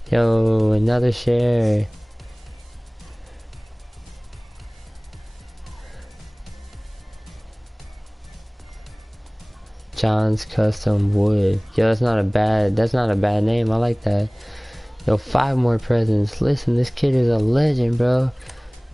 Yo, another share. John's Custom Wood. Yo, that's not a bad. That's not a bad name. I like that. Yo, five more presents. Listen, this kid is a legend, bro.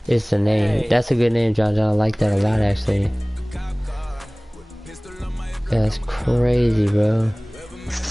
It's the name. Hey. That's a good name, John John. I like that a lot, actually. Yeah, that's crazy, bro.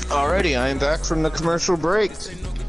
Alrighty, I am back from the commercial break.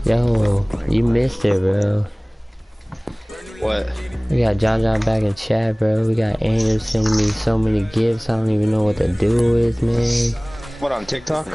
Yo, you missed it, bro. What? We got John John back in chat, bro. We got Andrew sending me so many gifts. I don't even know what to do with, man. What on TikTok?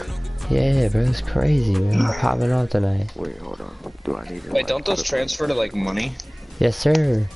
Yeah, bro, it's crazy, man. I'm popping off tonight. Wait, hold on. Do I need to? Wait, like, don't those transfer to like money? Yes, sir.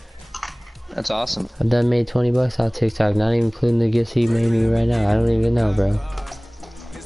That's awesome. I've done made 20 bucks off TikTok, not even including the gifts he made me right now. I don't even know, bro.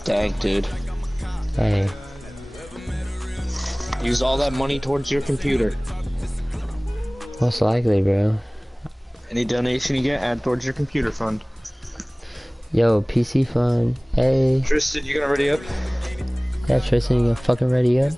Dang, dude. Hey, Use all that money towards your computer. most likely, bro. Any donation you get, add towards your computer fund. Yo, PC fund. Hey, Tristan, you gonna ready up? yeah, Tristan, you gonna fucking ready up?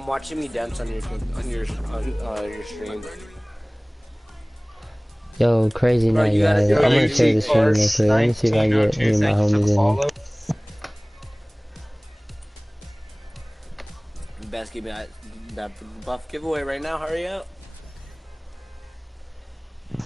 I'm watching me dance on your on your on uh, your stream. Yo, crazy Bro, night, you guys. I'm gonna it. share the stream real quick. Let me see if I get any of my homies in here. Best give me that that buff giveaway right now. Hurry up.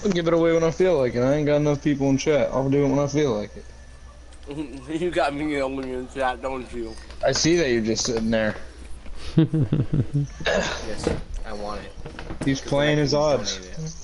I'll give it away when I feel like it. I ain't got enough people in chat. I'll do it when I feel like it. you got me only in chat, don't you? I see that you're just sitting there. Yes, I want it. He's playing his odds.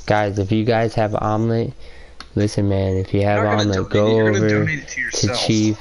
Guys, if you guys have Omlet, listen, man. If you have You're Omlet, donate go it, over to to. Chief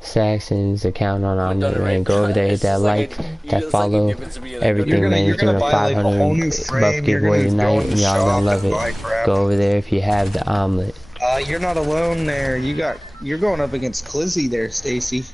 Saxon's account on Omlet, Done it man. Go over there, hit that just like, it- that it's like follow, give it to me and I go, everything, gonna- man. you're He's doing a gonna buy, like, a whole new 500 buff frame, you're giveaway gonna go tonight, in and the y'all gonna love it. Go over there if you have the Omlet. Uh, you're not alone there. You got you're going up against Clizzy there, Stacy.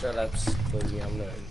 Shut up, Squiggy. I'm gonna eat your ass.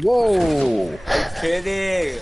Whoa! I'm kidding.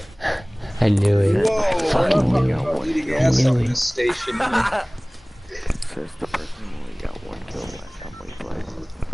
I knew it. Whoa! fucking We're knew not it. about eating ass up Really? in this station. Says the person who only got one kill last time we played.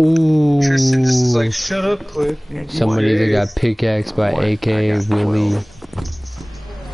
Ooh. Tristan just is like, shut up, Cliff. Somebody either got pickaxed by AK, got Willy.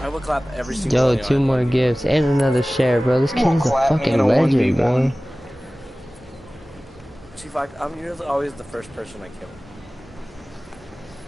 I would clap every single Yo, two you. more gifts and another share, bro. This Come on, kid's a fucking a legend, bro. Chief, I, I'm usually always the first person I kill.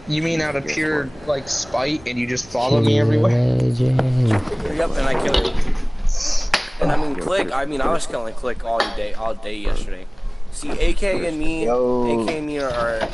You mean out of pure like spite, and you just follow me everywhere? Yep, and I kill you. And I mean, click. I mean, I was killing click all day, all day yesterday. See, AK and me, Yo. AK and me are, are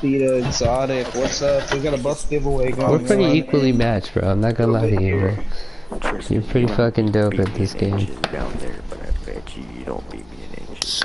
Theta Exotic, what's up? We got a buff giveaway going We're pretty on. equally matched, bro. I'm not gonna lie to you, bro. You're pretty fucking dope beat at this game. Down there, but I bet you you don't beat me in inches.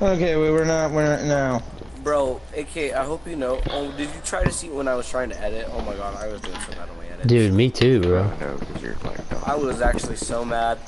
Okay, we were not. We're not now. Bro. AK, I hope you know. Oh, did you try to see when I was trying to edit? Oh my god, I was doing so bad on my edit. Dude, me too, bro. No, because you're like. I was actually so mad.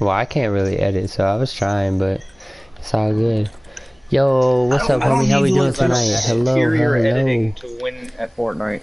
Well, I can't really edit, so I was trying, but it's all good. Yo, what's up, don't- I don't homie? How we doing look at tonight? Hello, superior editing hello. to win at Fortnite.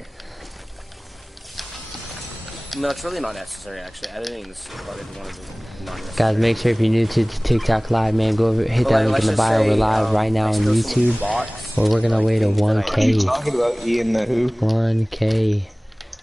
No, it's really not necessary. Actually, editing is probably one of the not necessary. Guys, make sure if you're new to the TikTok live, man, go over, hit But, that like, link in the bio. just We're live um, right now on YouTube. box, Or we're gonna like, wait a things that I- 1K. Talking about Ian the Who. 1K.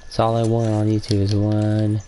That's all I want on YouTube is 1K.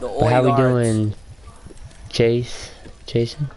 But how we doing, Chase? Jason?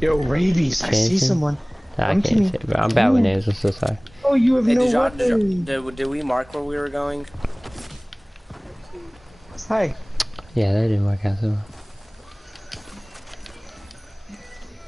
Yo, rabies! I see someone. Nah, I can't kidding. say, bro. I'm bad with names. I'm so sorry. Oh, you have Hey, no did, y'all, did, did, did we mark where we were going? Hi. Yeah, that didn't work out so well.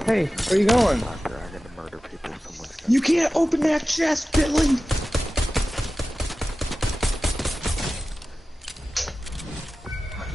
Hey, where are you going? Doctor, I'm gonna murder people. Someone's got You can't open that chest, Billy.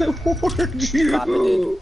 I warned Papa you.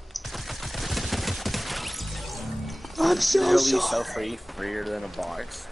I'm so sorry. so free, freer than a box.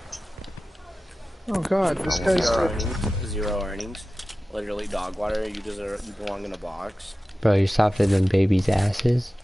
Oh God, this guy's Zero earnings. Zero earnings. Literally dog water. You deserve. You belong in a box. Bro, you stopped at them babies' asses.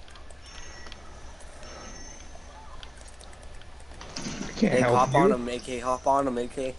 I can't Hey, help hop you. on him, AK. Hop on him, AK.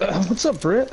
Uh, what's up, Britt?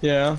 Yeah.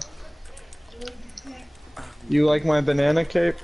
You like my banana cape?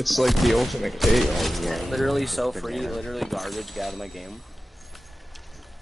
It's like the ultimate cape. Literally so free. Literally garbage. Get out of my game.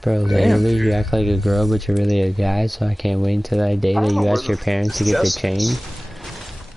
Bro, Damn, literally, you act like a girl, but you're really a guy, so I can't wait until that day that you ask your parents to get the chest chain.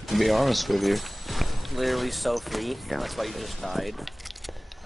To be honest with you. Literally so free. That's why you just died.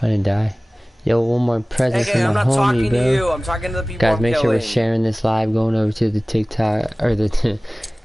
I didn't die. Yo, one more present AK, for I'm my not homie, talking bro. to you. I'm talking to the people Guys, I'm make sure we're sharing this live, going over to the TikTok, or the,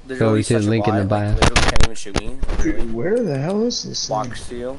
Literally Go to the link in the bot, bio. Literally shoot me. Dude, where the hell is this? thing? Box steal.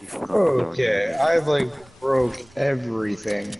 You fucking don't Okay. I've like broke everything.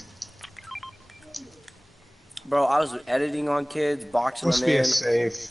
Bro, I was editing on kids, boxing Must them be a safe.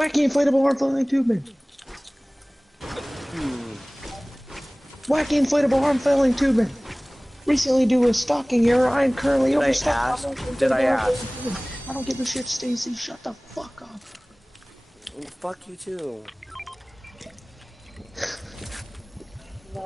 Wacky inflatable arm flailing tubing. Wacky inflatable arm flailing tubing. Recently due a stocking error, I am currently Did I ask? Did I ask? I don't give a shit, Stacy. Shut the fuck up. Oh, fuck you too.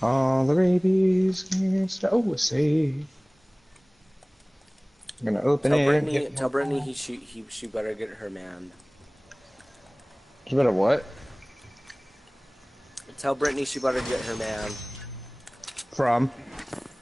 All the rabies can stop. Oh, a save. I'm gonna open Tell it. Brittany, get- tell Brittany he she he she better get her man. You better what? Tell Brittany she better get her man. From?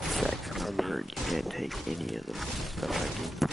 Sex, I've you can't take any of the stuff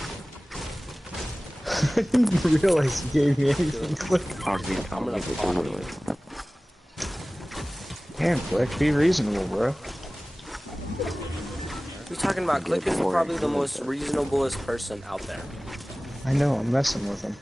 I I didn't realize you gave me anything. Click. I'll be telling gonna you to follow do you. it. Damn, Click. Be reasonable, bro. Who's talking about? Click is probably the most up. reasonablest person out there. I know. I'm messing with him.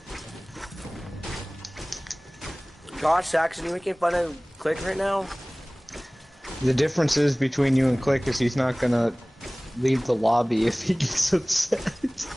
Gosh, Saxon, you making fun of Click right now? The difference is between you and Click is he's not gonna leave the lobby if he gets upset.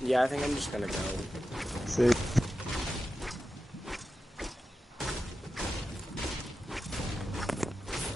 Yeah, I think I'm just gonna go. See?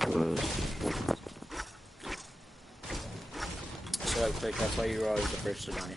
Close. So you were always the first to die.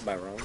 Am I wrong?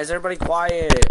Why is everybody quiet?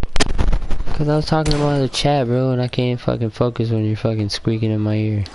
Cause I was talking about the chat, bro, and I can't fucking focus when you're fucking squeaking in my ear.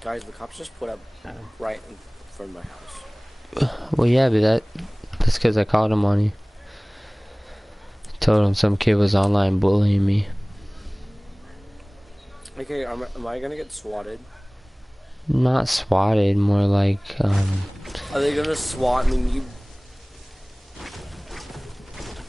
Guys, the cops just put up right in front of my house. Well, yeah, but that that's cause I called him on you. Told him some kid was online bullying me. Okay, am, am I gonna get swatted? Not swatted, more like um. Are they gonna swat me? You,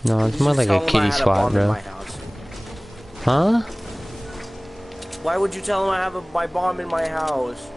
No, it's you more like a kitty swat, bro. Huh? Why would you tell them I have a, my bomb in my house?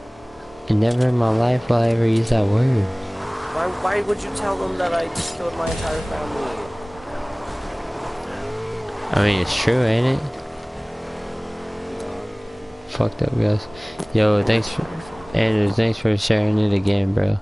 And never in my life will I ever use that word. Why, why would you tell them that I just killed my entire family? I mean, it's true, ain't it? Fucked up, guys. Yo, thanks for Andrew. Thanks for sharing it again, bro.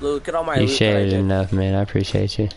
Look at all my You loot that I shared it enough, man. I appreciate you.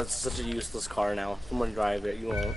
It's such a useless car now. Someone drive it, you won't.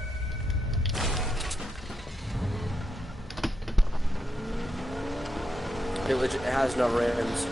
It, legit, it has no rims.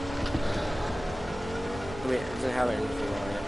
I mean, it doesn't have anything on it.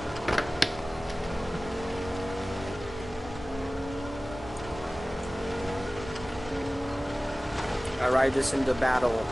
I ride this into battle.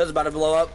That's about to blow up.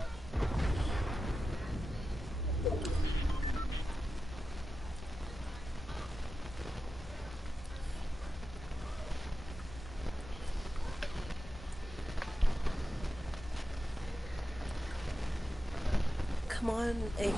Come on, A.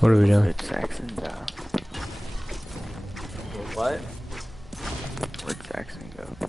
What are we doing? Where'd Saxon die? What? Where'd Saxon go?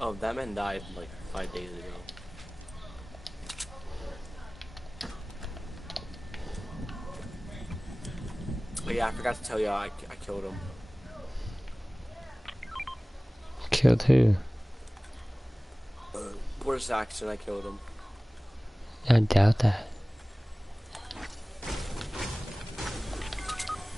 Oh, that man died like five days ago. Oh yeah, I forgot to tell you I, I killed him. Killed who? Poor Saxon, I killed him. I doubt that.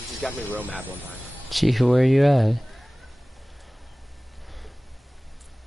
He just got me real mad one time. Gee, where are you at?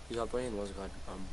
He's not playing, what's it called? Um,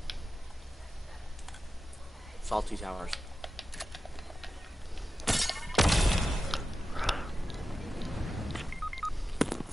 Salty Towers.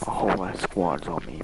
A whole ass squad's on me.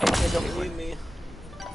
Hey, don't leave me.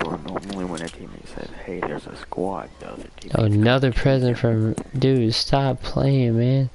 Or normally when a teammate says, hey, there's a squad, the other teammate. Oh, another present from dude. Stop playing, man.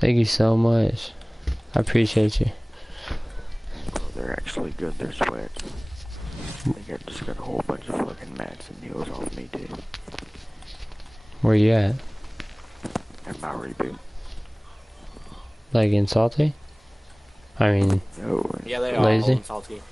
Thank you so much. I appreciate you. They're actually good. They're sweats. I think I just got a whole bunch of fucking mats and heals off me, too. Where you at? And my reboot. Like in salty? I mean, No. Yeah, they are Lazy? all salty.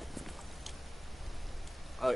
Oh,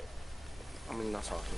I mean not salty.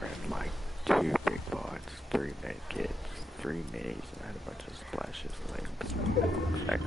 Ran like two big pods, three med kits, three minis, and I had a bunch of splashes like sex.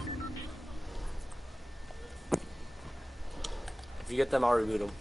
If you get them, I'll reboot them.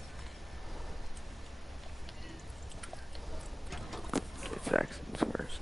Get Saxons first.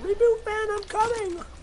Reboot man, I'm coming.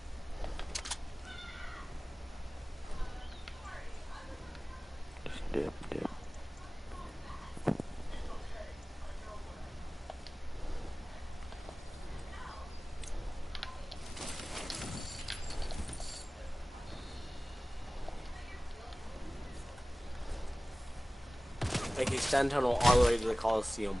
Like tunnel all the way to the Coliseum.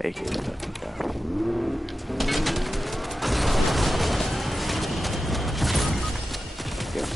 AK stuff down. Yep.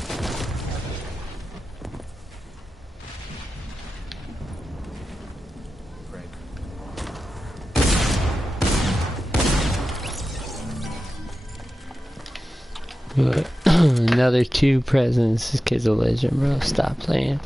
Greg. Another two presents. This kid's a legend, bro. Stop playing.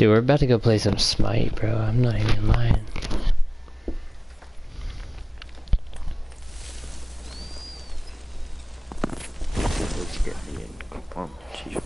Dude, we're about to go play some Smite, bro. I'm not even lying. Let's get me in chief.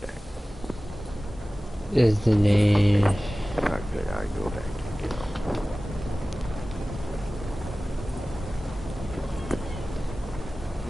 Is the name. Not good. I go back and get him.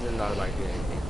You're not about to anything.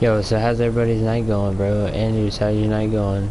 Yo, so how's everybody's night going, bro? Andrews, how's your night going?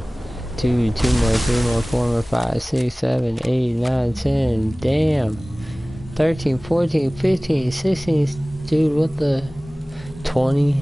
Two, two more, three more, four more, five, six, seven, eight, nine, ten. Damn. 13, 14, 15, 16. Dude, what the? 20.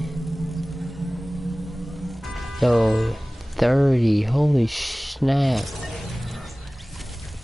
Yo, 30. Holy snap.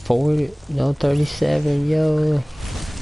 40. No, 37. Yo.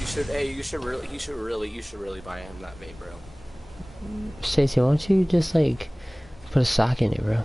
You should. Hey, you should really. You should really. You should really buy him that mate, bro. Stacy, why don't you just like put a sock in it, bro?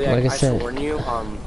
Yeah, Like I I, said- warn you. Um,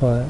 What?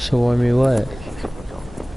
So warn me what? Actually, someone's on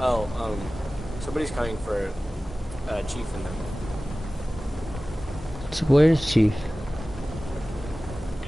oh, um, somebody's coming for uh, Chief and them. So where's Chief?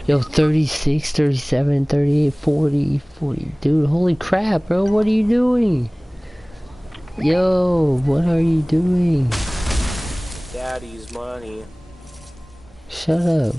Yo, 36, 37, 38, 40, 40. Dude, holy crap, bro. What are you doing? Yo, what are you doing? Daddy's money. Shut up.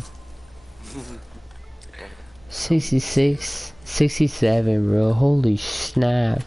66, 67, bro. Holy snap.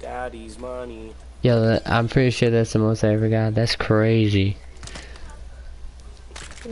Daddy's money. Yo, I'm pretty sure that's the most I ever got. That's crazy.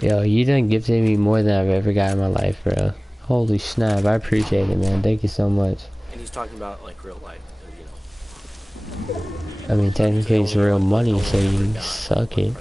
Yo, you done gifted me more than I've ever got in my life, bro. Holy snap, I appreciate it, man. Thank you so much. And he's talking about like real life, you know. I mean, technically it's real money, so you suck it.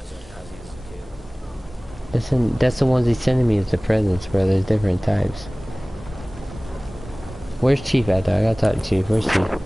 That's, in, that's the ones he's sending me as the presents, bro. There's different types. Where's Chief at, though? I gotta talk to Chief. Where's Chief? I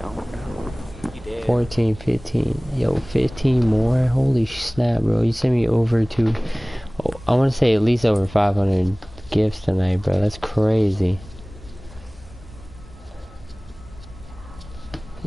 don't know. He did. 14, 15. Yo, 15 more? Holy snap, bro. You sent me over to... Oh, I want to say at least over 500 gifts tonight, bro. That's crazy.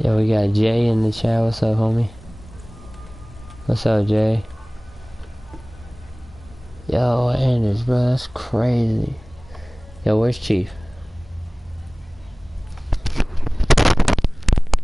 Yo, we got Jay in the chat. What's up, homie? What's up, Jay? Yo, Anders, bro. That's crazy. Yo, where's Chief?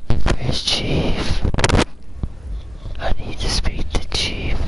Where's Chief? I need to speak to Chief.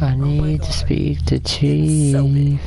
I need to speak to Chief.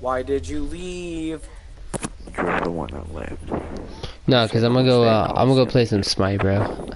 Why did you leave? You're the one that left. No, cause I'm gonna go. Uh, I'm gonna go play some Smite, bro.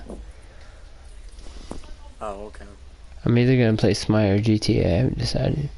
Oh, okay. I'm either gonna play Smite or GTA. I haven't decided.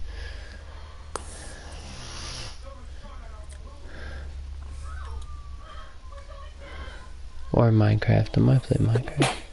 Or Minecraft. I might play Minecraft.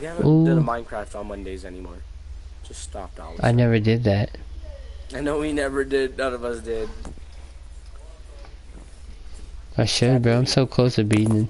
We haven't done a Minecraft on Mondays anymore. Just stopped all. I never did that. I know we never did. None of us did. I should, bro. I'm so close to beating.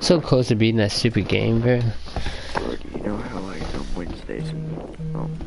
So close to beating that stupid game, bro. Bro, you know how like on Wednesdays and um,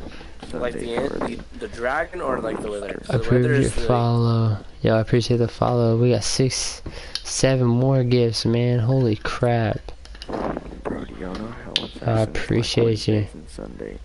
Like the, or ant, the the dragon or like the wither. I So the appreciate wither your is the, follow. Yo, I appreciate the follow. We got six, seven more gifts, man. Holy crap. Bro, do y'all know how on Saxon I appreciate you. And Sunday.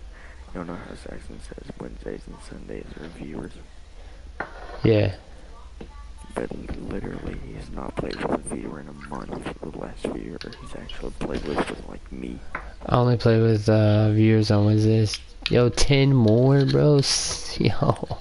Y'all know how Saxon says Wednesdays and Sundays are viewers. Yeah. But literally, he's not played with a viewer in a month. The last viewer he's actually played with was like me. I only play with uh, viewers on Wednesdays. Yo, 10 more, bro. Yo.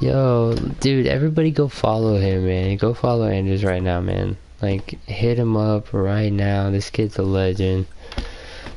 Yo, dude, everybody go follow him, man. Go follow Andrews right now, man. Like, hit him up right now. This kid's a legend.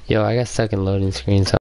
Yo, I got stuck in loading screens.